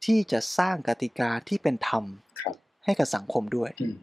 ที่จะสร้างกติกาที่เป็นธรรมครับให้กับสังคมด้วยอืม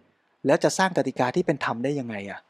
แล้วจะสร้างกติกาที่เป็นธรรมได้ยังไงอะ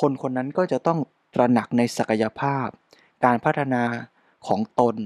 คนคนนั้นก็จะต้องตระหนักในศักยภาพ การพัฒนาของตน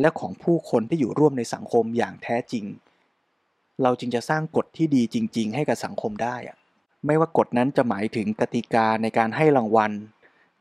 และของผู้คนที่อยู่ร่วมในสังคมอย่างแท้จริง เราจึงจะสร้างกฎที่ดีจริง ๆ ให้กับสังคมได้อะไม่ว่ากฎนั้นจะหมายถึงกติกาในการให้รางวัล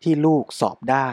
ที่ลูกสอบได้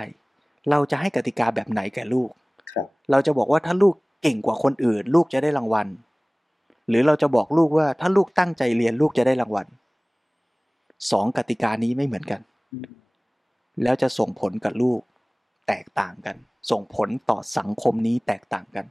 เราจะให้กติกาแบบไหนแก่ลูกครับเราจะบอกว่าถ้าลูกเก่งกว่าคนอื่น ลูกจะได้รางวัล หรือเราจะบอกลูกว่าถ้าลูกตั้งใจเรียนลูกจะได้รางวัลสองกติกานี้ไม่เหมือนกันอืมแล้วจะส่งผลกับลูกแตกต่างกัน ส่งผลต่อสังคมนี้แตกต่างกัน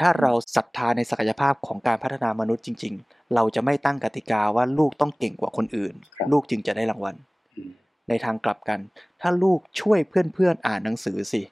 ถ้าเราศรัทธาในศักยภาพของการพัฒนามนุษย์จริง ๆ เราจะไม่ตั้งกติกาว่าลูกต้องเก่งกว่าคนอื่นครับลูกจึงจะได้รางวัลอืมในทางกลับกัน ถ้าลูกช่วยเพื่อนๆอ่านหนังสือสิ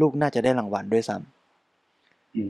ลูกน่าจะได้รางวัลด้วยซ้ำอืม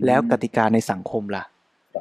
แล้วกติกาในสังคมล่ะ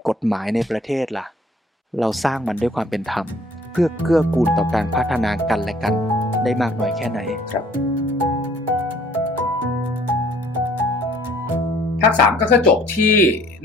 กฎหมายในประเทศล่ะ เราสร้างมันด้วยความเป็นธรรม เพื่อเกื้อกูลต่อการพัฒนากันและกันได้มากน้อยแค่ไหนครับภาคสามก็คือจบที่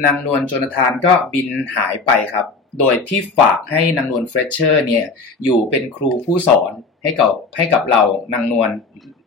นางนวลโจนาธานก็บินหายไปครับ โดยที่ฝากให้นางนวลเฟลตเชอร์เนี่ยอยู่เป็นครูผู้สอนให้กับให้กับเหล่านางนวล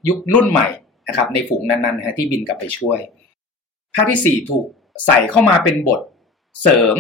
ยุครุ่นใหม่นะครับในฝูงนั้นๆนะฮะที่บินกลับไปช่วย ภาคที่สี่ถูก ใส่เข้ามาเป็นบทเสริม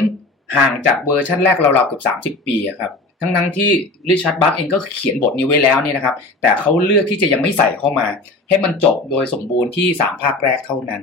ห่างจากเวอร์ชันแรกเราๆเกือบสามสิบปีครับทั้งทั้งที่ริชาร์ดบาคเองก็เขียนบทนี้ไว้แล้วเนี่ยนะครับ แต่เขาเลือกที่จะยังไม่ใส่เข้ามา ให้มันจบโดยสมบูรณ์ที่สามภาคแรกเท่านั้น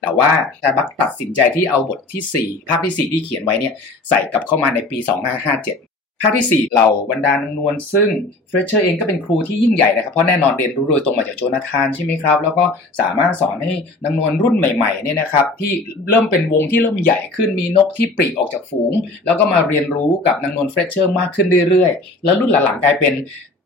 แต่ว่าริชาร์ดบาคตัดสินใจที่เอาบทที่ 4 ภาคที่ 4 ที่เขียนไว้เนี่ยใส่กลับเข้ามาในปี 2557 ภาคที่ 4 เหล่าบรรดานางนวลซึ่งเฟลตเชอร์เองก็เป็นครูที่ยิ่งใหญ่นะครับ เพราะแน่นอนเรียนรู้โดยตรงมาจากโจนาธานใช่ไหมครับ แล้วก็สามารถสอนให้นางนวลรุ่นใหม่ๆเนี่ยนะครับที่เริ่มเป็นวงที่เริ่มใหญ่ขึ้นมีนกที่ปลีกออกจากฝูง แล้วก็มาเรียนรู้กับนางนวลเฟลตเชอร์มากขึ้นเรื่อยๆ แล้วรุ่นหลังๆกลายเป็น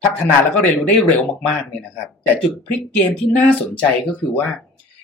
พัฒนาแล้วก็เรียนรู้ได้เร็วมากๆเนี่ยนะครับ แต่จุดพลิกเกมที่น่าสนใจก็คือว่า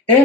เอ๊ะ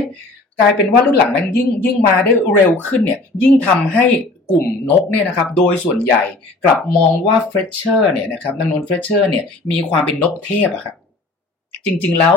กลายเป็นว่ารุ่นหลังนั้นยิ่งยิ่งมาได้เร็วขึ้นเนี่ยยิ่งทำให้ กลุ่มนกเนี่ยนะครับโดยส่วนใหญ่กลับมองว่าเฟลตเชอร์เนี่ยนะครับนางนวลเฟลตเชอร์เนี่ยมีความเป็นนกเทพอะครับ จริง ๆ แล้ว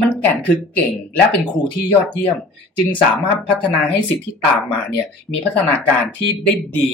มันแก่นคือเก่งและเป็นครูที่ยอดเยี่ยม จึงสามารถพัฒนาให้ศิษย์ที่ตามมาเนี่ยมีพัฒนาการที่ได้ดี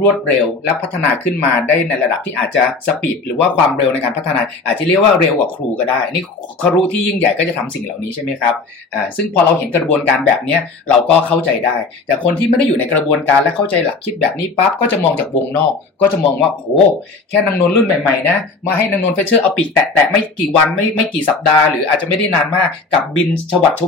รวดเร็ว และพัฒนาขึ้นมาได้ในระดับที่อาจจะ speed หรือว่าความเร็วในการพัฒนา อาจจะเรียกว่าเร็วกว่าครูก็ได้นี่ครูที่ยิ่งใหญ่ก็จะทำสิ่งเหล่านี้ใช่ไหมครับอ่าซึ่งพอเราเห็นกระบวนการแบบเนี้ยเราก็เข้าใจได้ แต่คนที่ไม่ได้อยู่ในกระบวนการและเข้าใจหลักคิดแบบนี้ปั๊บก็จะมองจากวงนอก ก็จะมองว่าโอ้แค่นางนวลรุ่นใหม่ๆนะมาให้นางนวลเฟลตเชอร์เอาปีกแตะๆไม่กี่วันไม่ไม่กี่สัปดาห์ หรืออาจจะไม่ได้นานมากกลับบินฉวัดเฉ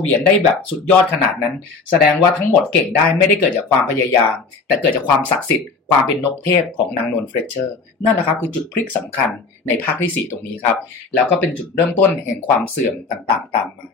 วียนได้แบบสุดยอดขนาดนั้น แสดงว่าทั้งหมดเก่งได้ไม่ได้เกิดจากความพยายาม แต่เกิดจากความศักดิ์สิทธิ์ความเป็นนกเทพของนางนวลเฟลตเชอร์นั่นแหละครับคือจุดพลิกสำคัญในภาคที่ 4 ตรงนี้ครับ แล้วก็เป็นจุดเริ่มต้นแห่งความเสื่อมต่างๆ ตามมา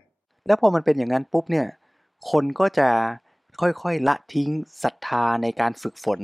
แล้วพอมันเป็นอย่างนั้นปุ๊บเนี่ยคนก็จะค่อยๆ ละทิ้งศรัทธาในการฝึกฝน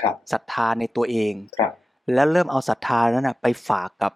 ครับศรัทธาในตัวเองครับแล้วเริ่มเอาศรัทธานั้นนะไปฝากกับ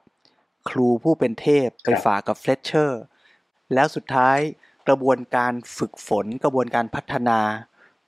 ครูผู้เป็นเทพไปฝากกับเฟลเชอร์ แล้วสุดท้ายกระบวนการฝึกฝนกระบวนการพัฒนา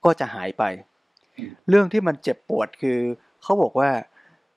ก็จะหายไป เรื่องที่มันเจ็บปวดคือ เขาบอกว่า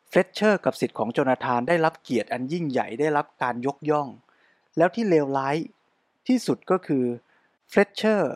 เฟลตเชอร์กับศิษย์ของโจนาธานได้รับเกียรติอันยิ่งใหญ่ได้รับการยกย่อง แล้วที่เลวร้ายที่สุดก็คือเฟลตเชอร์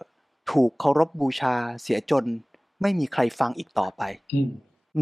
ถูกเคารพบบูชาเสียจนไม่มีใครฟังอีกต่อไปอืม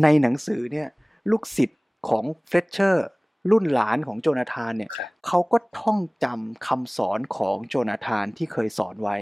ในหนังสือเนี่ยลูกศิษย์ของเฟลตเชอร์ รุ่นหลานของโจนาธานเนี่ยครับเขาก็ท่องจำคำสอนของโจนาธานที่เคยสอนไว้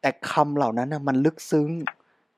แต่คำเหล่านั้นนะมันลึกซึ้ง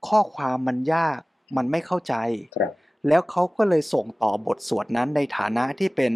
ข้อความมันยากมันไม่เข้าใจครับแล้วเขาก็เลยส่งต่อบทสวดนั้นในฐานะที่เป็น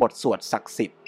บทสวดศักดิ์สิทธิ์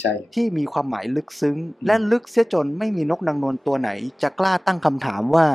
ใช่ที่มีความหมายลึกซึ้ง และลึกเสียจนไม่มีนกนางนวลตัวไหน จะกล้าตั้งคำถามว่า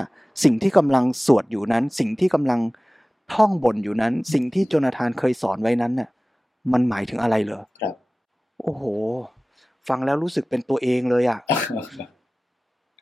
สิ่งที่กำลังสวดอยู่นั้น สิ่งที่กำลังท่องบนอยู่นั้น สิ่งที่โจนาธานเคยสอนไว้นั้นน่ะ มันหมายถึงอะไรเหรอครับ โอ้โห ฟังแล้วรู้สึกเป็นตัวเองเลยอะ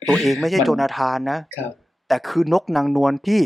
ตัวเองไม่ใช่มันโจนาธานนะครับแต่คือนกนางนวลที่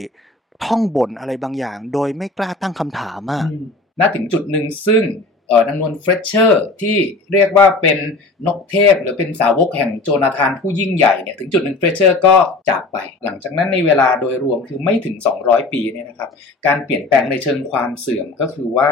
ท่องบ่นอะไรบางอย่าง โดยไม่กล้าตั้งคำถามอะอืมณถึงจุดหนึ่งซึ่งเอ่อนางนวลเฟลตเชอร์ที่เรียกว่าเป็นนกเทพ หรือเป็นสาวกแห่งโจนาธานผู้ยิ่งใหญ่เนี่ยถึงจุดหนึ่งเฟลตเชอร์ก็จากไป หลังจากนั้นในเวลาโดยรวมคือไม่ถึง 200 ปีเนี่ยนะครับ การเปลี่ยนแปลงในเชิงความเสื่อมก็คือว่า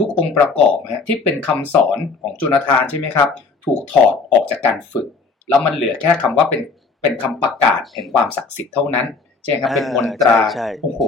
ทุกองค์ประกอบนะฮะที่เป็นคำสอนของโจนาธานใช่ไหมครับ ถูกถอดออกจากการฝึก แล้วมันเหลือแค่คำว่าเป็นเป็นคำประกาศแห่งความศักดิ์สิทธิ์เท่านั้นใช่ไหมครับเป็นมนตราใช่ใช่โอ้โห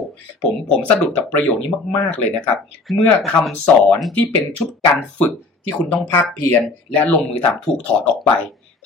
ผมผมสะดุดกับประโยคนี้มาก ๆเลยนะครับ เมื่อคำสอนที่เป็นชุดการฝึกที่คุณต้องภาคเพียรและลงมือทำถูกถอดออกไป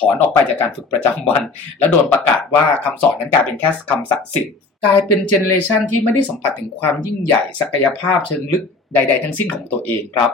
ถอนออกไปจากการฝึกประจำวัน แล้วโดนประกาศว่าคำสอนนั้นกลายเป็นแค่คำศักดิ์สิทธิ์กลายเป็นเจเนเรชันที่ไม่ได้สัมผัสถึงความยิ่งใหญ่ศักยภาพเชิงลึก ใด ๆ ทั้งสิ้นของตัวเองครับ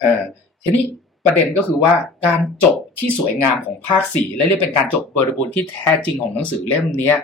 เอ่อทีนี้ประเด็นก็คือว่าการจบที่สวยงามของภาคสี่และเรียกเป็นการจบบริบูรณ์ที่แท้จริงของหนังสือเล่มนี้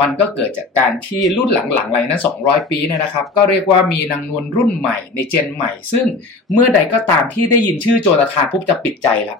มันก็เกิดจากการที่รุ่นหลังๆเลยนะ200 ปีเนี่ยนะครับ ก็เรียกว่ามีนางนวลรุ่นใหม่ในเจนใหม่ ซึ่งเมื่อใดก็ตามที่ได้ยินชื่อโจนาธานปุ๊บจะปิดใจละ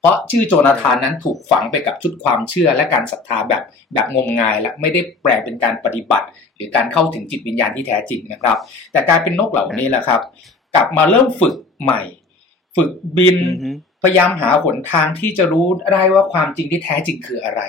เพราะชื่อโจนาธานนั้นถูกฝังไปกับชุดความเชื่อและการศรัทธาแบบแบบงมงาย และไม่ได้แปลเป็นการปฏิบัติ หรือการเข้าถึงจิตวิญญาณที่แท้จริงนะครับ แต่กลายเป็นนกเหล่านี้แหละครับ กลับมาเริ่มฝึกใหม่ ฝึกบิน พยายามหาหนทางที่จะรู้ได้ว่าความจริงที่แท้จริงคืออะไร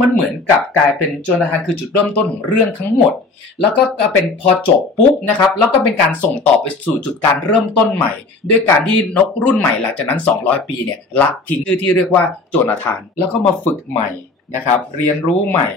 มันเหมือนกับกลายเป็นโจนาธานคือจุดเริ่มต้นของเรื่องทั้งหมด แล้วก็เป็นพอจบปุ๊บนะครับ แล้วก็เป็นการส่งต่อไปสู่จุดการเริ่มต้นใหม่ ด้วยการที่นกรุ่นใหม่หลังจากนั้น 200 ปีเนี่ยละทิ้งชื่อที่เรียกว่าโจนาธาน แล้วก็มาฝึกใหม่นะครับ เรียนรู้ใหม่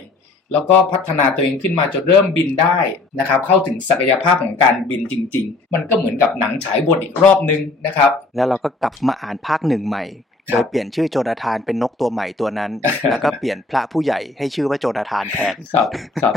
แล้วก็พัฒนาตัวเองขึ้นมาจนเริ่มบินได้นะครับเข้าถึงศักยภาพของการบินจริง ๆ มันก็เหมือนกับหนังฉายบทอีกรอบนึงนะครับแล้วเราก็กลับมาอ่านภาคหนึ่งใหม่ครับโดยเปลี่ยนชื่อโจนาธานเป็นนกตัวใหม่ตัวนั้น แล้วก็เปลี่ยนพระผู้ใหญ่ให้ชื่อว่าโจนาธานแทนครับครับ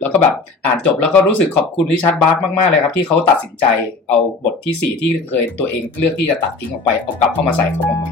แล้วก็แบบอ่านจบแล้วก็รู้สึกขอบคุณริชาร์ดบาร์กมากๆเลยครับ ที่เขาตัดสินใจเอาบทที่ 4 ที่เคยตัวเองเลือกที่จะตัดทิ้งออกไปเอากลับเข้ามาใส่เข้ามาใหม่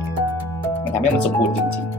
มันทำให้มันสมบูรณ์จริงห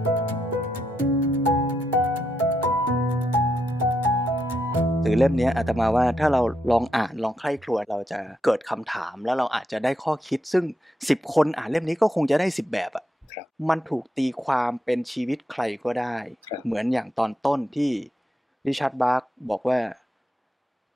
รือเล่มเนี้ยอาตมาว่าถ้าเราลองอ่านลองใคร่ครวญเราจะเกิดคำถาม แล้วเราอาจจะได้ข้อคิดซึ่ง 10 คนอ่านเล่มนี้ก็คงจะได้ 10 แบบอะครับมันถูกตีความเป็นชีวิตใครก็ได้ครับเหมือนอย่างตอนต้นที่ริชาร์ดบาร์กบอกว่า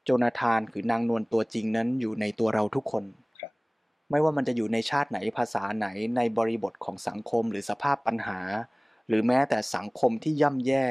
โจนาธานคือนางนวลตัวจริงนั้นอยู่ในตัวเราทุกคนไม่ว่ามันจะอยู่ในชาติไหนภาษาไหนในบริบทของสังคมหรือสภาพปัญหา หรือแม้แต่สังคมที่ย่ำแย่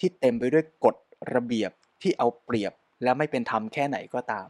ที่เต็มไปด้วยกฎระเบียบ ที่เอาเปรียบและไม่เป็นธรรมแค่ไหนก็ตาม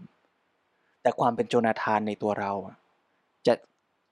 แต่ความเป็นโจนาธานในตัวเรา จะ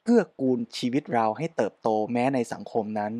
เกื้อกูลชีวิตเราให้เติบโตแม้ในสังคมนั้น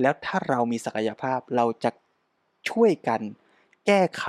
แล้วถ้าเรามีศักยภาพเราจะช่วยกันแก้ไข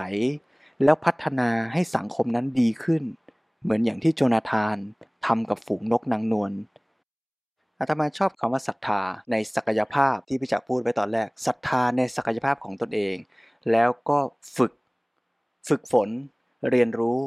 แล้วพัฒนาให้สังคมนั้นดีขึ้น เหมือนอย่างที่โจนาธานทำกับฝูงนกนางนวลอาตมาชอบคำว่าศรัทธาในศักยภาพที่พี่จักพูดไว้ตอนแรกศรัทธาในศักยภาพของตนเอง แล้วก็ฝึก ฝึกฝน เรียนรู้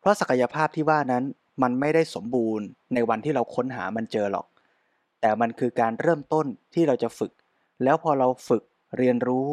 เพราะศักยภาพที่ว่านั้นมันไม่ได้สมบูรณ์ในวันที่เราค้นหามันเจอหรอก แต่มันคือการเริ่มต้นที่เราจะฝึก แล้วพอเราฝึกเรียนรู้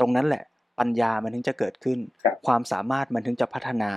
ตรงนั้นแหละ ปัญญามันถึงจะเกิดขึ้นครับความสามารถมันถึงจะพัฒนา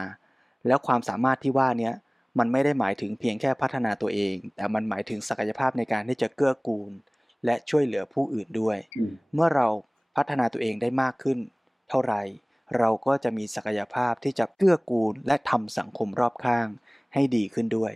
แล้วความสามารถที่ว่าเนี้ยมันไม่ได้หมายถึงเพียงแค่พัฒนาตัวเอง แต่มันหมายถึงศักยภาพในการที่จะเกื้อกูล และช่วยเหลือผู้อื่นด้วยๆอืมเมื่อเราพัฒนาตัวเองได้มากขึ้น เท่าไหร่ เราก็จะมีศักยภาพที่จะเกื้อกูลและทำสังคมรอบข้างให้ดีขึ้นด้วย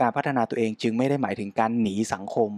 การพัฒนาตัวเองจึงไม่ได้หมายถึงการหนีสังคม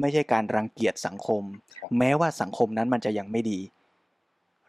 ไม่ใช่การรังเกียจสังคม แม้ว่าสังคมนั้นมันจะยังไม่ดี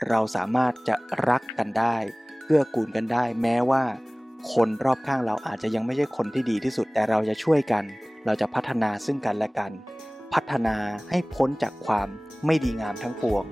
เราสามารถจะรักกันได้เกื้อกูลกันได้ แม้ว่าคนรอบข้างเราอาจจะยังไม่ใช่คนที่ดีที่สุดแต่เราจะช่วยกัน เราจะพัฒนาซึ่งกันและกัน พัฒนาให้พ้นจากความไม่ดีงามทั้งปวง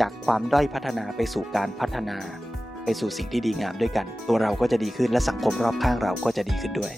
จากความด้อยพัฒนาไปสู่การพัฒนา ไปสู่สิ่งที่ดีงามด้วยกัน ตัวเราก็จะดีขึ้นและสังคมรอบข้างเราก็จะดีขึ้นด้วย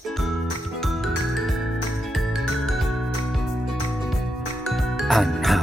อ่านหา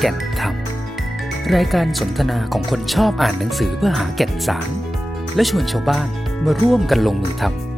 แก่นธรรมรายการสนทนาของคนชอบอ่านหนังสือเพื่อหาแก่นสาร และชวนชาวบ้านมาร่วมกันลงมือทำ